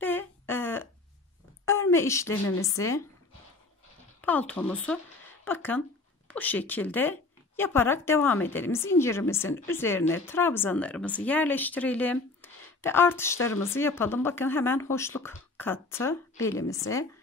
Ve e, örme işlemimizi paltomuzu bakın bu şekilde yaparak devam edelim. Zincirimizin üzerine trabzanlarımızı yerleştirelim ve artışlarımızı yapalım. Bakın hemen hoşluk kattı belimize.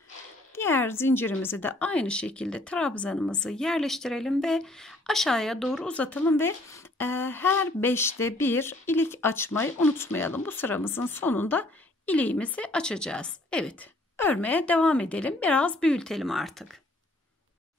Diğer zincirimizi de aynı şekilde trabzanımızı yerleştirelim ve aşağıya doğru uzatalım ve e, her 5'te bir ilik açmayı unutmayalım. Bu sıramızın sonunda iliğimizi açacağız. Evet örmeye devam edelim. Biraz büyütelim artık.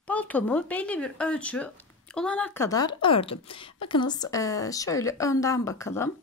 Baltomu belli bir ölçü olana kadar ördüm. Bakınız e, şöyle önden bakalım.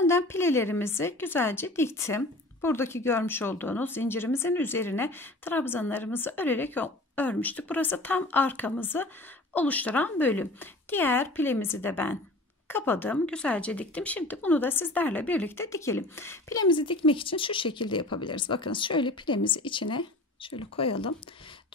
Önden pilelerimizi güzelce diktim buradaki görmüş olduğunuz zincirimizin üzerine trabzanlarımızı örerek örmüştük. Burası tam arkamızı oluşturan bölüm. Diğer pilemizi de ben kapadım. Güzelce diktim. Şimdi bunu da sizlerle birlikte dikelim. Pilemizi dikmek için şu şekilde yapabiliriz. Bakın şöyle pilemizi içine şöyle koyalım.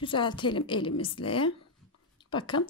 Düzeltelim elimizle. Bakın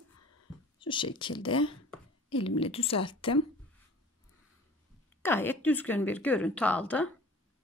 şu şekilde elimle düzelttim. Gayet düzgün bir görüntü aldı.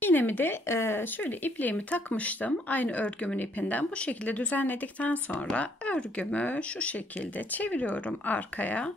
İğnemi de e, şöyle ipliğimi takmıştım. Aynı örgümün ipinden bu şekilde düzenledikten sonra örgümü şu şekilde çeviriyorum arkaya.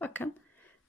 Bakın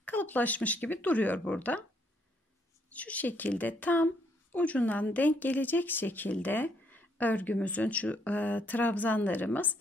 kalıplaşmış gibi duruyor burada. Şu şekilde tam ucundan denk gelecek şekilde örgümüzün şu e, trabzanlarımız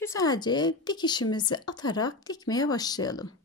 güzelce dikişimizi atarak dikmeye başlayalım.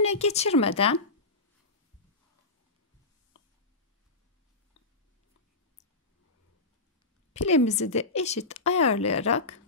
Öne geçirmeden pilemizi de eşit ayarlayarak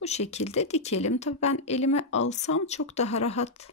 bu şekilde dikelim. Tabi ben elime alsam çok daha rahat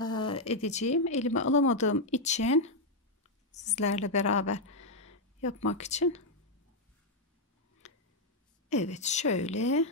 e, edeceğim. Elime alamadığım için sizlerle beraber yapmak için. Evet şöyle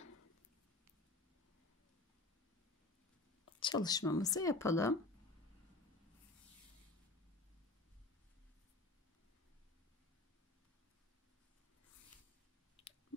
çalışmamızı yapalım.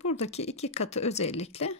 Buradaki iki katı özellikle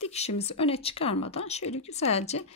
dikişimizi öne çıkarmadan şöyle güzelce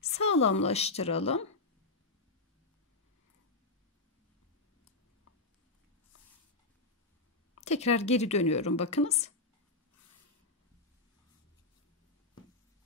sağlamlaştıralım. Tekrar geri dönüyorum bakınız.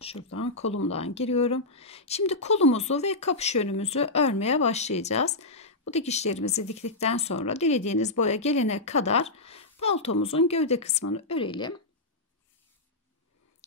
Şuradan kolumdan giriyorum. Şimdi kolumuzu ve kapış yönümüzü örmeye başlayacağız. Bu dikişlerimizi diktikten sonra dilediğiniz boya gelene kadar paltomuzun gövde kısmını örelim.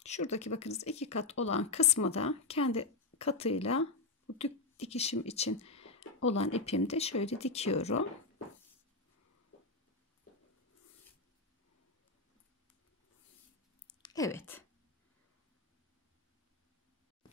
Şuradaki bakınız iki kat olan kısmı da kendi katıyla bu dikişim için olan ipimde şöyle dikiyorum. Evet.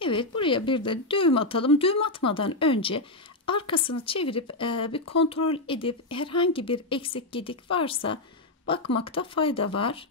Evet buraya bir de düğüm atalım. Düğüm atmadan önce arkasını çevirip e, bir kontrol edip herhangi bir eksik gedik varsa bakmakta fayda var.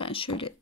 Ben şöyle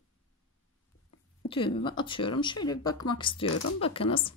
düğümümü atıyorum. Şöyle bir bakmak istiyorum. Bakınız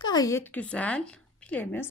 gayet güzel pilemiz.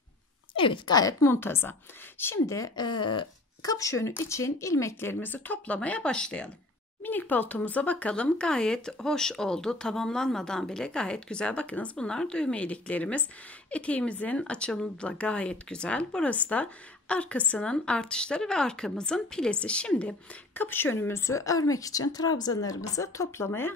Evet gayet muntazam. Şimdi e, kapşonu için ilmeklerimizi toplamaya başlayalım. Minik paltomuza bakalım. Gayet hoş oldu. Tamamlanmadan bile gayet güzel. Bakınız bunlar düğme iliklerimiz. Eteğimizin açılımı da gayet güzel. Burası da arkasının artışları ve arkamızın pilesi. Şimdi kapüşönümüzü örmek için trabzanlarımızı toplamaya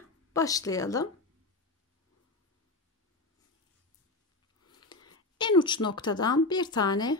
başlayalım. En uç noktadan bir tane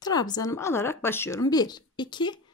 trabzanımı alarak başlıyorum. 1, 2,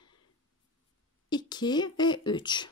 2 ve 3.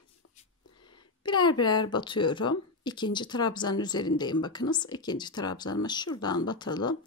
Birer birer batıyorum. İkinci trabzanın üzerindeyim bakınız. İkinci trabzanımı şuradan batalım.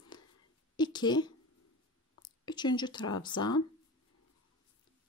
2 üçüncü trabzan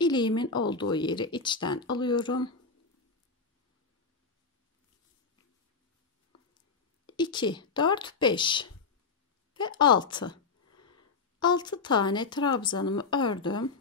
iliğimin olduğu yeri içten alıyorum. 2 4 5 ve 6 6 tane trabzanımı ördüm.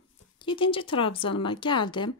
7. trabzanıma geldim.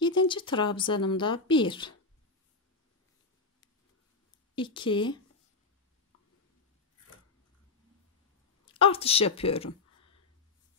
7. trabzanımda 1 2 artış yapıyorum.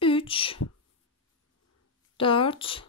3 4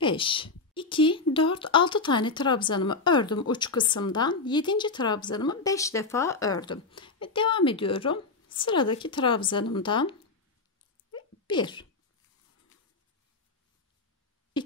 5 2 4 6 tane trabzanımı ördüm uç kısımdan. 7. trabzanımı 5 defa ördüm. Ve devam ediyorum. Sıradaki trabzanımdan 1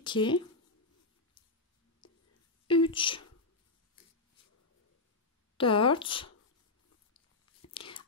2 3 4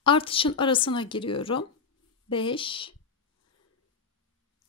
artışın arasına giriyorum. 5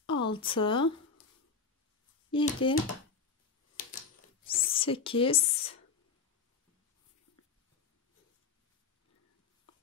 6 7 8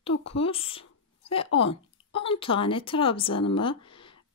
9 ve 10 10 tane trabzanımı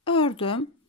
ördüm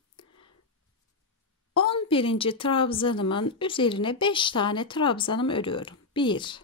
11. trabzanımın üzerine 5 tane trabzanımı örüyorum. 1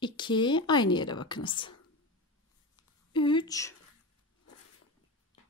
2 aynı yere bakınız. 3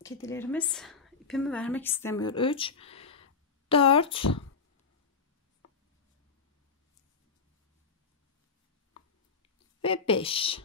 kedilerimiz ipimi vermek istemiyor. 3 4 ve 5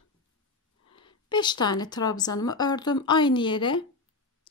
5 tane trabzanımı ördüm. Aynı yere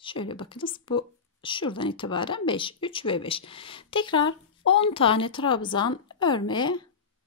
şöyle bakınız bu şuradan itibaren 5 3 ve 5 tekrar 10 tane trabzan örmeye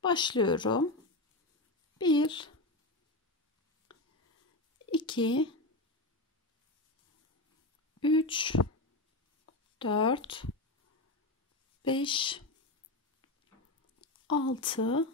başlıyorum. 1 2 3 4 5 6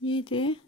7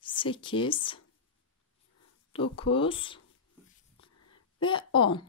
8 9 ve 10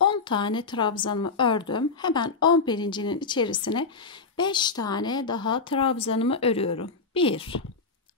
10 tane trabzanımı ördüm. Hemen 11.'nin içerisine 5 tane daha trabzanımı örüyorum. 1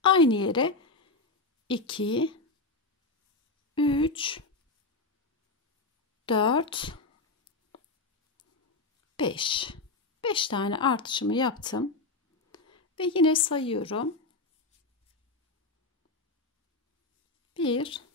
aynı yere 2 3 4 5 5 tane artışımı yaptım ve yine sayıyorum. 1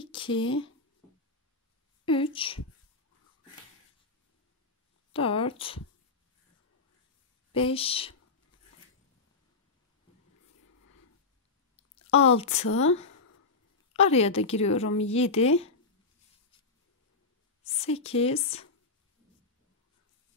2 3 4 5 6 araya da giriyorum. 7 8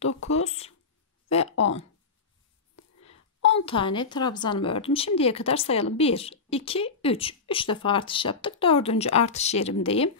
9 ve 10 10 tane trabzanımı ördüm. Şimdiye kadar sayalım. 1, 2, 3. 3 defa artış yaptık. 4. artış yerimdeyim.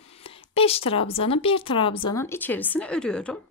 5 trabzanı 1 trabzanın içerisine örüyorum.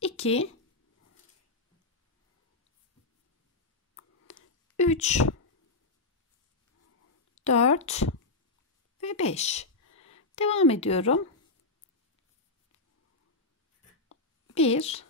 2 3 4 ve 5 devam ediyorum 1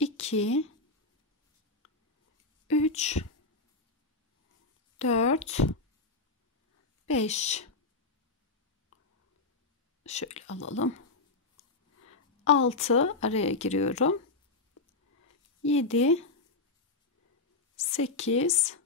2 3 4 5 şöyle alalım 6 araya giriyorum 7 8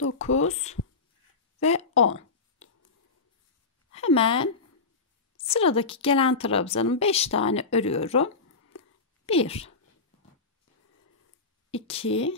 9 ve 10. Hemen sıradaki gelen trabzanın 5 tane örüyorum. 1 2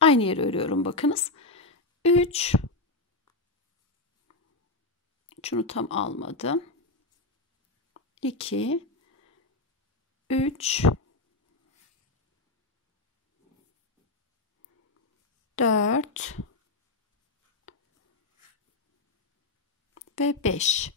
aynı yere örüyorum bakınız. 3 şunu tam almadım. 2 3 4 ve 5.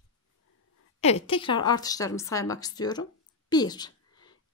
Evet tekrar artışlarımı saymak istiyorum. 1,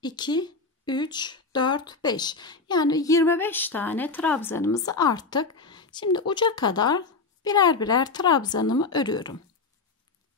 2, 3, 4, 5. Yani 25 tane trabzanımızı arttık. Şimdi uca kadar birer birer trabzanımı örüyorum.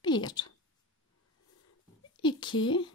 1, 2,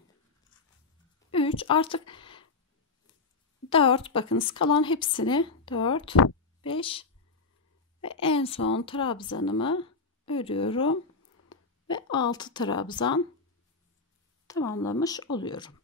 3 artık 4 bakınız kalan hepsini 4 5 ve en son trabzanımı örüyorum ve 6 trabzan tamamlamış oluyorum.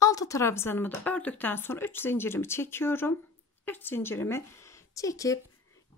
6 trabzanımı da ördükten sonra 3 zincirimi çekiyorum. 3 zincirimi çekip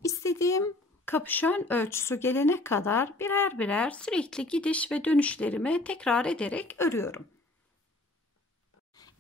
istediğim kapüşon ölçüsü gelene kadar birer birer sürekli gidiş ve dönüşlerimi tekrar ederek örüyorum.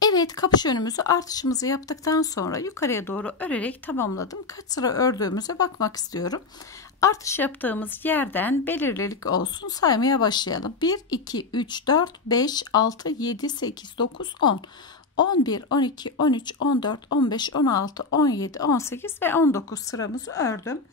Evet kapüşönümüzü artışımızı yaptıktan sonra yukarıya doğru örerek tamamladım. Kaç sıra ördüğümüze bakmak istiyorum. Artış yaptığımız yerden belirlilik olsun saymaya başlayalım. 1, 2, 3, 4, 5, 6, 7, 8, 9, 10. 11, 12, 13, 14, 15, 16, 17, 18 ve 19 sıramızı ördüm.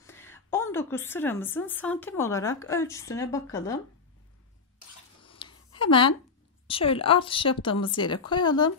19 sıramızın santim olarak ölçüsüne bakalım. Hemen şöyle artış yaptığımız yere koyalım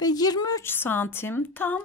ve 23 santim tam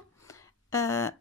e,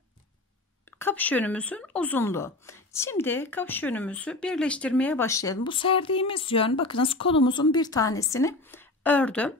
kapüşönümüzün uzunluğu. Şimdi kapüşönümüzü birleştirmeye başlayalım. Bu serdiğimiz yön bakınız kolumuzun bir tanesini ördüm.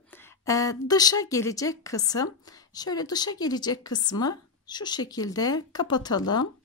E, dışa gelecek kısım şöyle dışa gelecek kısmı şu şekilde kapatalım.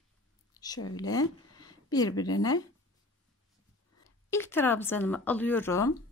Şöyle birbirine ilk trabzanımı alıyorum.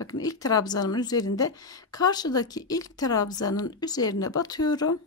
Bakın ilk trabzanımın üzerinde karşıdaki ilk trabzanın üzerine batıyorum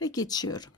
ve geçiyorum.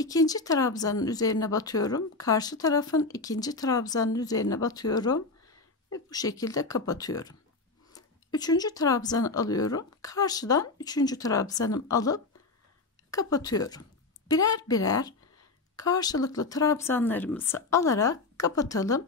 İkinci trabzanın üzerine batıyorum. Karşı tarafın ikinci trabzanın üzerine batıyorum ve bu şekilde kapatıyorum. Üçüncü trabzanı alıyorum. Karşıdan üçüncü trabzanım alıp kapatıyorum. Birer birer karşılıklı trabzanlarımızı alarak kapatalım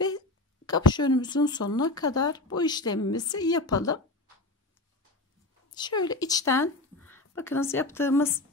ve kapüşönümüzün sonuna kadar bu işlemimizi yapalım. Şöyle içten bakınız yaptığımız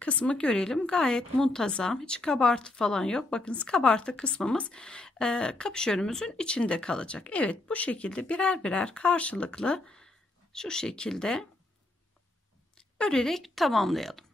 kısmı görelim. Gayet muntazam. Hiç kabartı falan yok. Bakınız kabartı kısmımız e, kapüşönümüzün içinde kalacak. Evet bu şekilde birer birer karşılıklı şu şekilde örerek tamamlayalım.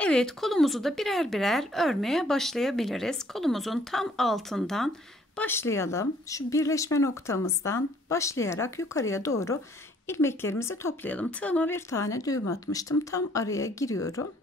Evet kolumuzu da birer birer örmeye başlayabiliriz. Kolumuzun tam altından başlayalım. Şu birleşme noktamızdan başlayarak yukarıya doğru ilmeklerimizi toplayalım. Tığıma bir tane düğüm atmıştım. Tam araya giriyorum.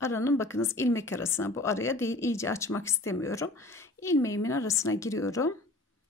Aranın bakınız ilmek arasına bu araya değil iyice açmak istemiyorum. İlmeğimin arasına giriyorum.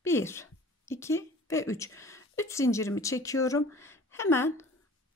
1, 2 ve 3. 3 zincirimi çekiyorum. Hemen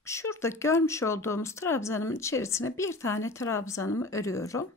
şurada görmüş olduğumuz trabzanımın içerisine bir tane trabzanımı örüyorum.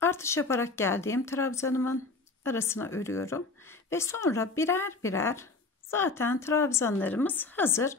Artış yaparak geldiğim trabzanımın arasına örüyorum. Ve sonra birer birer zaten trabzanlarımız hazır.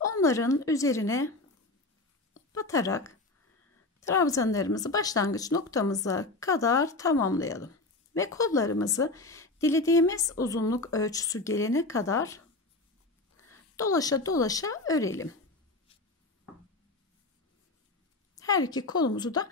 Onların üzerine batarak trabzanlarımızı başlangıç noktamıza kadar tamamlayalım. Ve kollarımızı dilediğimiz uzunluk ölçüsü gelene kadar dolaşa dolaşa örelim. Her iki kolumuzu da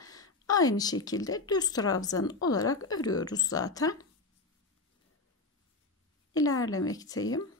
aynı şekilde düz trabzan olarak örüyoruz zaten ilerlemekteyim.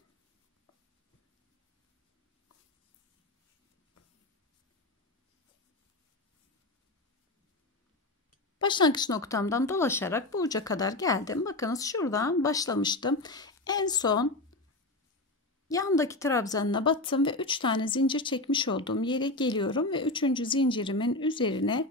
Başlangıç noktamdan dolaşarak bu uca kadar geldim. Bakınız şuradan başlamıştım. En son yandaki trabzanına battım ve 3 tane zincir çekmiş olduğum yere geliyorum ve 3. zincirimin üzerine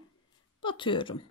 batıyorum.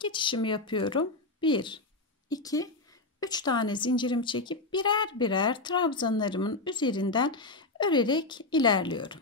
Geçişimi yapıyorum. 1 2 3 tane zincirimi çekip birer birer trabzanlarımın üzerinden örerek ilerliyorum.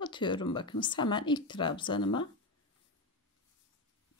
Batıyorum bakınız hemen ilk trabzanıma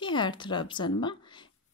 diğer trabzanıma.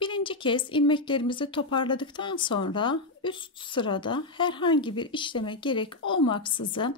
Birinci kez ilmeklerimizi toparladıktan sonra üst sırada herhangi bir işleme gerek olmaksızın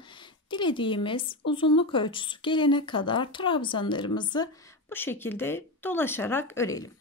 dilediğimiz uzunluk ölçüsü gelene kadar trabzanlarımızı bu şekilde dolaşarak örelim.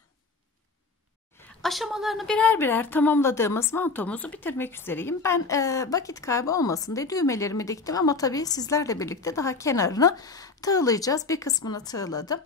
Aşamalarını birer birer tamamladığımız mantomuzu bitirmek üzereyim. Ben e, vakit kaybı olmasın diye düğmelerimi diktim ama tabii sizlerle birlikte daha kenarını tığlayacağız. Bir kısmını tığladım.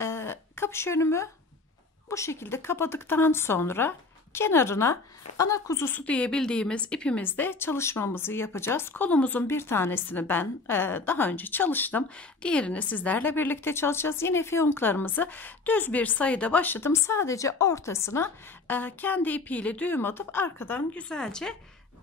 E, kapış önümü bu şekilde kapadıktan sonra kenarına ana kuzusu diyebildiğimiz ipimizde çalışmamızı yapacağız. Kolumuzun bir tanesini ben e, daha önce çalıştım. Diğerini sizlerle birlikte çalışacağız. Yine fiyonklarımızı düz bir sayıda başladım. Sadece ortasına e, kendi ipiyle düğüm atıp arkadan güzelce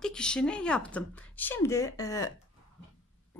dikişini yaptım. Şimdi e,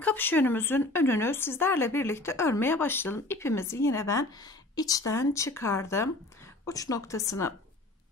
kapış önümüzün önünü sizlerle birlikte örmeye başlayalım. İpimizi yine ben içten çıkardım. Uç noktasına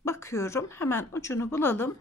bakıyorum. Hemen ucunu bulalım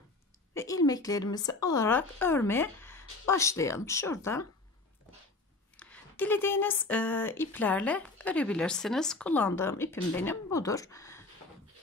ve ilmeklerimizi alarak örmeye başlayalım. Şurada dilediğiniz e, iplerle örebilirsiniz. Kullandığım ipim benim budur.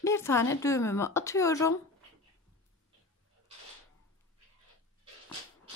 Bir tane düğümümü atıyorum.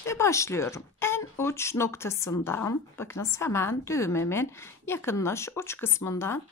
Ve başlıyorum. En uç noktasından bakınız hemen düğmemin yakınına şu uç kısmından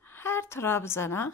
her trabzana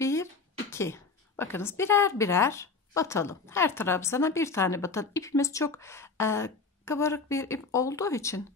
1 2 bakınız birer birer batalım. Her trabzana bir tane batalım. İpimiz çok e, kabarık bir ip olduğu için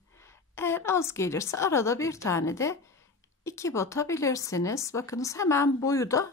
eğer az gelirse arada bir tane de iki batabilirsiniz. Bakınız hemen boyu da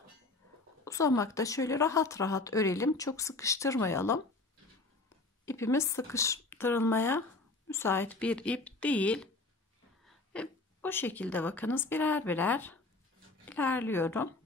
uzamakta. Şöyle rahat rahat örelim. Çok sıkıştırmayalım. İpimiz sıkıştırılmaya müsait bir ip değil. Ve bu şekilde bakınız birer birer ilerliyorum.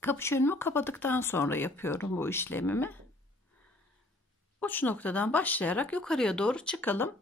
Kapış önümü kapadıktan sonra yapıyorum bu işlemimi. Uç noktadan başlayarak yukarıya doğru çıkalım.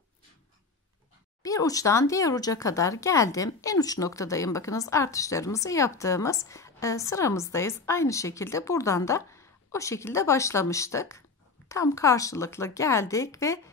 Bir uçtan diğer uca kadar geldim. En uç noktadayım. Bakınız artışlarımızı yaptığımız e, sıramızdayız. Aynı şekilde buradan da o şekilde başlamıştık. Tam karşılıklı geldik ve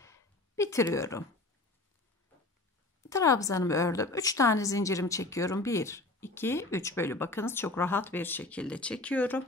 bitiriyorum. Trabzanımı ördüm. 3 tane zincirim çekiyorum. 1, 2, 3 bölü bakınız çok rahat bir şekilde çekiyorum.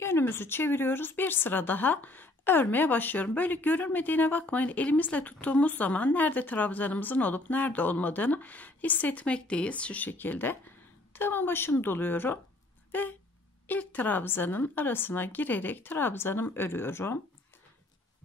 Yönümüzü çeviriyoruz. Bir sıra daha örmeye başlıyorum. Böyle görünmediğine bakmayın. Elimizle tuttuğumuz zaman nerede trabzanımızın olup nerede olmadığını hissetmekteyiz şu şekilde. Tığımın başını doluyorum ve ilk trabzanın arasına girerek trabzanım örüyorum.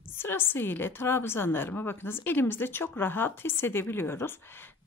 Sırası ile trabzanlarımı bakınız elimizde çok rahat hissedebiliyoruz.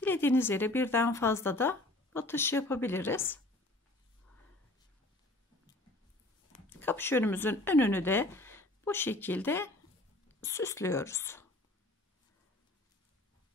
Dilediğiniz yere birden fazla da batış yapabiliriz. Kapış önünü de bu şekilde süslüyoruz.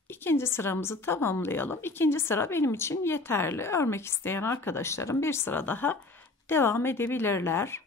İkinci sıramızı tamamlayalım. İkinci sıra benim için yeterli. Örmek isteyen arkadaşlarım bir sıra daha devam edebilirler.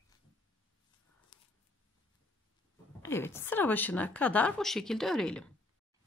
Evet sıra başına kadar bu şekilde örelim.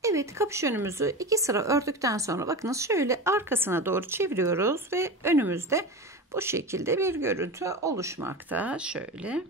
Evet kapış önümüzü iki sıra ördükten sonra bakınız şöyle arkasına doğru çeviriyoruz ve önümüzde bu şekilde bir görüntü oluşmakta. Şöyle.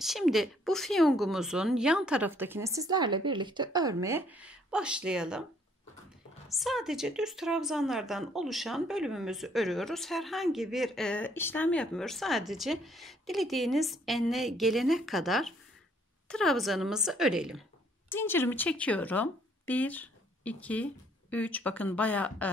Şimdi bu fiyongumuzun yan taraftakini sizlerle birlikte örmeye başlayalım. Sadece düz trabzanlardan oluşan bölümümüzü örüyoruz. Herhangi bir e, işlem yapmıyoruz. Sadece dilediğiniz enle gelene kadar trabzanımızı örelim. Zincirimi çekiyorum. 1, 2, 3 bakın baya e,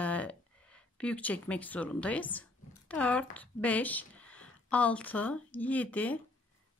büyük çekmek zorundayız. 4, 5, 6, 7,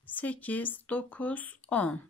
8, 9, 10,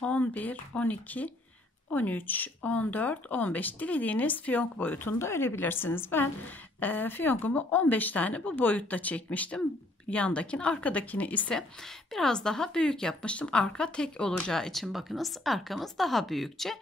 11, 12, 13, 14, 15 dilediğiniz fiyonk boyutunda örebilirsiniz. Ben e, fiyonkumu 15 tane bu boyutta çekmiştim yandakini arkadakini ise biraz daha büyük yapmıştım. Arka tek olacağı için bakınız arkamız daha büyükçe.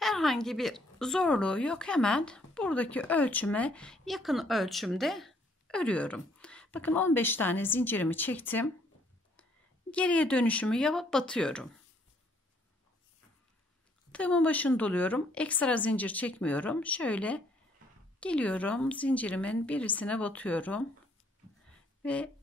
Herhangi bir zorluğu yok. Hemen buradaki ölçüme yakın ölçümde örüyorum. Bakın 15 tane zincirimi çektim. Geriye dönüşümü yapıp batıyorum. Tığımın başını doluyorum. Ekstra zincir çekmiyorum. Şöyle geliyorum. Zincirimin birisine batıyorum. Ve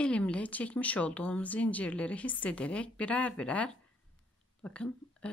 elimle çekmiş olduğum zincirleri hissederek birer birer bakın e,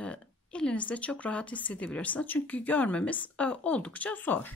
elinizde çok rahat hissedebilirsiniz. Çünkü görmemiz e, oldukça zor.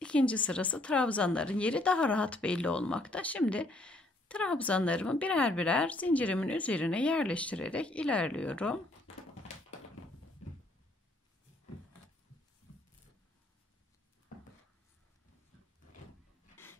İkinci sırası trabzanların yeri daha rahat belli olmakta. Şimdi trabzanlarımı birer birer zincirimin üzerine yerleştirerek ilerliyorum.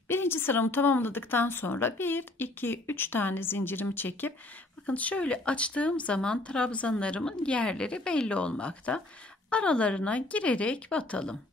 Birinci sıramı tamamladıktan sonra 1, 2, 3 tane zincirimi çekip bakın şöyle açtığım zaman trabzanlarımın yerleri belli olmakta. Aralarına girerek batalım.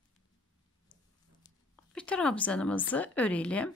Bir trabzanımızı örelim.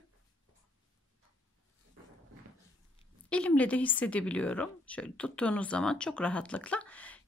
Elimle de hissedebiliyorum. Şöyle tuttuğunuz zaman çok rahatlıkla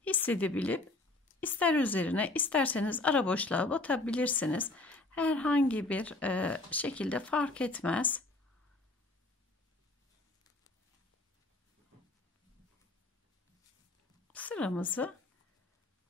hissedebilip ister üzerine isterseniz ara boşluğa batabilirsiniz herhangi bir e, şekilde fark etmez. Sıramızı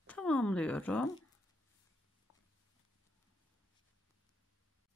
tamamlıyorum.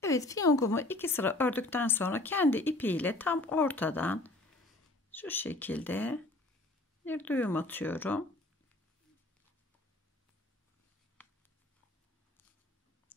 Evet fiyongumu iki sıra ördükten sonra kendi ipiyle tam ortadan şu şekilde bir düğüm atıyorum.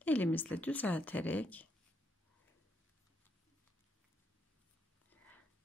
Elimizle düzelterek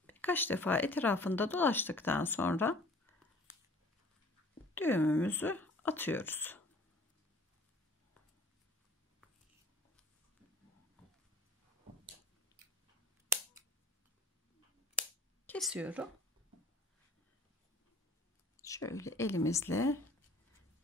birkaç defa etrafında dolaştıktan sonra düğümümüzü atıyoruz. Kesiyorum. Şöyle elimizle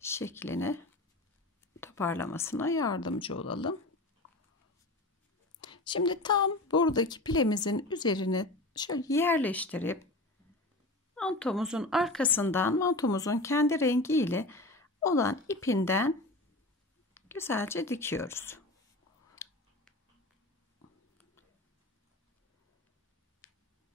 şeklini toparlamasına yardımcı olalım. Şimdi tam buradaki pilemizin üzerine şöyle yerleştirip mantomuzun arkasından mantomuzun kendi rengiyle olan ipinden güzelce dikiyoruz.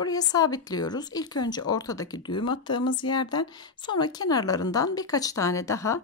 Buraya sabitliyoruz. İlk önce ortadaki düğüm attığımız yerden sonra kenarlarından birkaç tane daha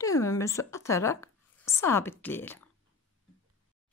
düğümümüzü atarak sabitleyelim.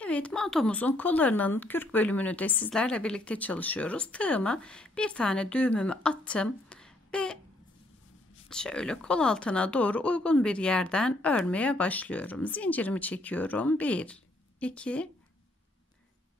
Evet mantomuzun kollarının kürk bölümünü de sizlerle birlikte çalışıyoruz. Tığıma bir tane düğümümü attım ve şöyle kol altına doğru uygun bir yerden örmeye başlıyorum. Zincirimi çekiyorum. 1 2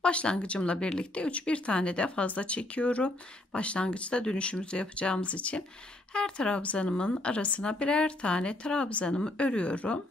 Başlangıcımla birlikte 3 bir tane de fazla çekiyorum. Başlangıçta dönüşümüzü yapacağımız için her trabzanımın arasına birer tane trabzanımı örüyorum.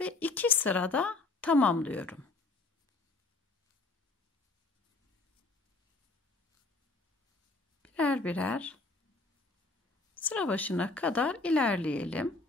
Ve iki sırada tamamlıyorum. Birer birer sıra başına kadar ilerleyelim.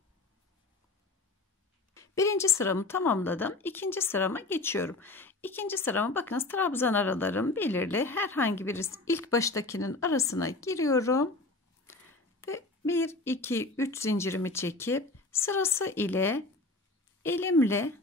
Birinci sıramı tamamladım. İkinci sırama geçiyorum. İkinci sırama bakınız trabzan aralarım belirli. Herhangi birisi ilk baştakinin arasına giriyorum. Ve 1, 2, 3 zincirimi çekip sırası ile elimle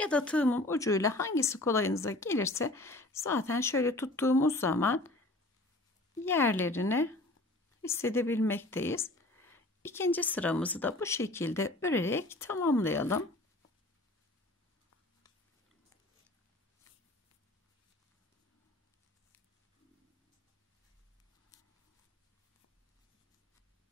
ya da tığımın ucuyla hangisi kolayınıza gelirse zaten şöyle tuttuğumuz zaman yerlerini hissedebilmekteyiz. İkinci sıramızı da bu şekilde örerek tamamlayalım.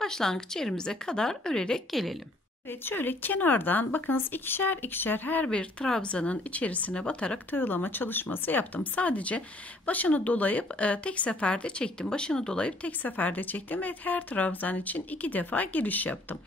Başlangıç yerimize kadar örerek gelelim. Evet şöyle kenardan bakınız ikişer ikişer her bir trabzanın içerisine batarak tığlama çalışması yaptım. Sadece başını dolayıp e, tek seferde çektim. Başını dolayıp tek seferde çektim. Evet her trabzan için iki defa giriş yaptım.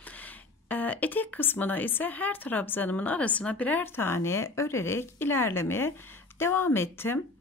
E, etek kısmına ise her trabzanımın arasına birer tane örerek ilerlemeye devam ettim.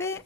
Ve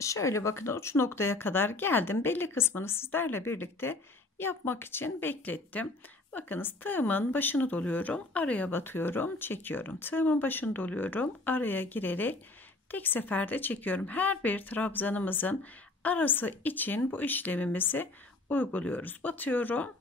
şöyle bakın uç noktaya kadar geldim. Belli kısmını sizlerle birlikte yapmak için beklettim. Bakınız tığımın başını doluyorum. Araya batıyorum. Çekiyorum. Tığımın başını doluyorum. Araya girerek tek seferde çekiyorum. Her bir trabzanımızın arası için bu işlemimizi uyguluyoruz. Batıyorum.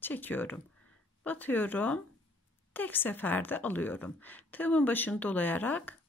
Çekiyorum. Batıyorum. Tek seferde alıyorum. Tığımın başını dolayarak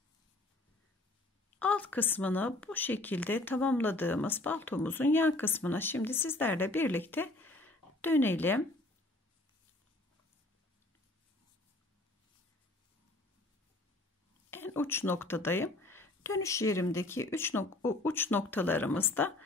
alt kısmını bu şekilde tamamladığımız baltomuzun yan kısmına şimdi sizlerle birlikte dönelim. en uç noktadayım. Dönüş yerimdeki uç, nok uç noktalarımızda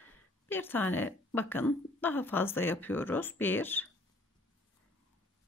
bir tane bakın daha fazla yapıyoruz. Bir,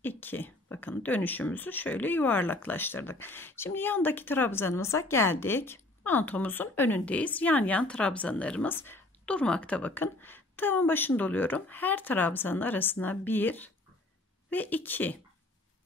iki. Bakın dönüşümüzü şöyle yuvarlaklaştırdık. Şimdi yandaki trabzanımıza geldik. Mantomuzun önündeyiz. Yan yan trabzanlarımız durmakta bakın. Tığımın başında oluyorum. Her trabzanın arasına bir ve iki.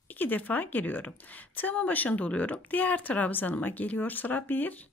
İki defa giriyorum. Tığımın başında oluyorum. Diğer trabzanıma geliyor sıra bir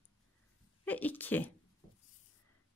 ve iki.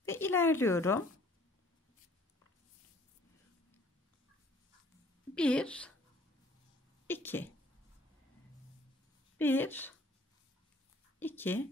Ve ilerliyorum. Bir, iki, bir, iki,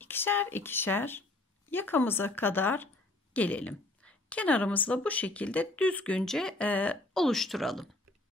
ikişer ikişer yakamıza kadar gelelim. Kenarımızla bu şekilde düzgünce e, oluşturalım.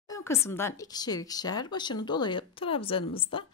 Ön kısımdan ikişer ikişer başını dolayıp trabzanımızda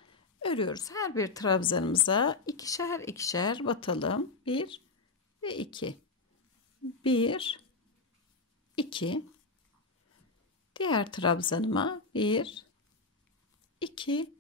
örüyoruz. Her bir trabzanımıza ikişer ikişer batalım. Bir ve iki. Bir, iki. Diğer trabzanıma bir, iki,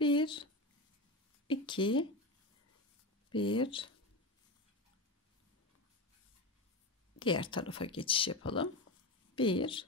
bir, iki, bir. Diğer tarafa geçiş yapalım. Bir,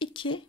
iki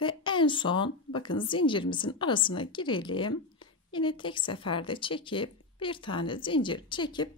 ve en son bakın zincirimizin arasına girelim. Yine tek seferde çekip bir tane zincir çekip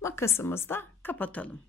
makasımızla kapatalım.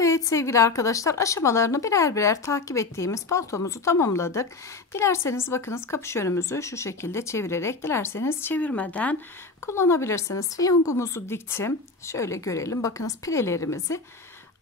Evet sevgili arkadaşlar aşamalarını birer birer takip ettiğimiz paltomuzu tamamladık. Dilerseniz bakınız kapüşönümüzü şu şekilde çevirerek dilerseniz çevirmeden kullanabilirsiniz. Fiyongumuzu diktim. Şöyle görelim bakınız pilelerimizi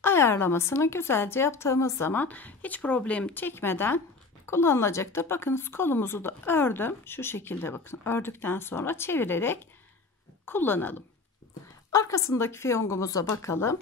ayarlamasını güzelce yaptığımız zaman hiç problem çekmeden kullanılacaktır. Bakınız kolumuzu da ördüm. Şu şekilde bakın ördükten sonra çevirerek kullanalım. Arkasındaki fiyongumuza bakalım.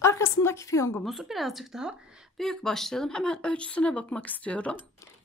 Arkasındaki fiyongumuzu birazcık daha büyük başlayalım. Hemen ölçüsüne bakmak istiyorum.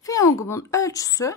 Fiyongumun ölçüsü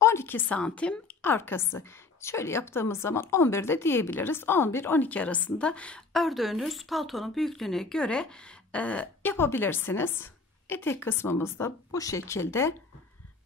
12 santim arkası. Şöyle yaptığımız zaman 11 de diyebiliriz. 11-12 arasında ördüğünüz paltonun büyüklüğüne göre e, yapabilirsiniz. Etek kısmımız da bu şekilde.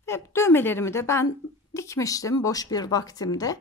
Ve düğmelerimi de ben dikmiştim boş bir vaktimde.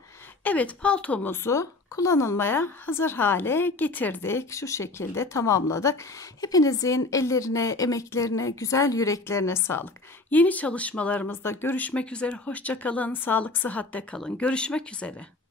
Evet paltomuzu kullanılmaya hazır hale getirdik. Şu şekilde tamamladık. Hepinizin ellerine, emeklerine, güzel yüreklerine sağlık. Yeni çalışmalarımızda görüşmek üzere. Hoşçakalın, sağlık, sıhhatte kalın. Görüşmek üzere.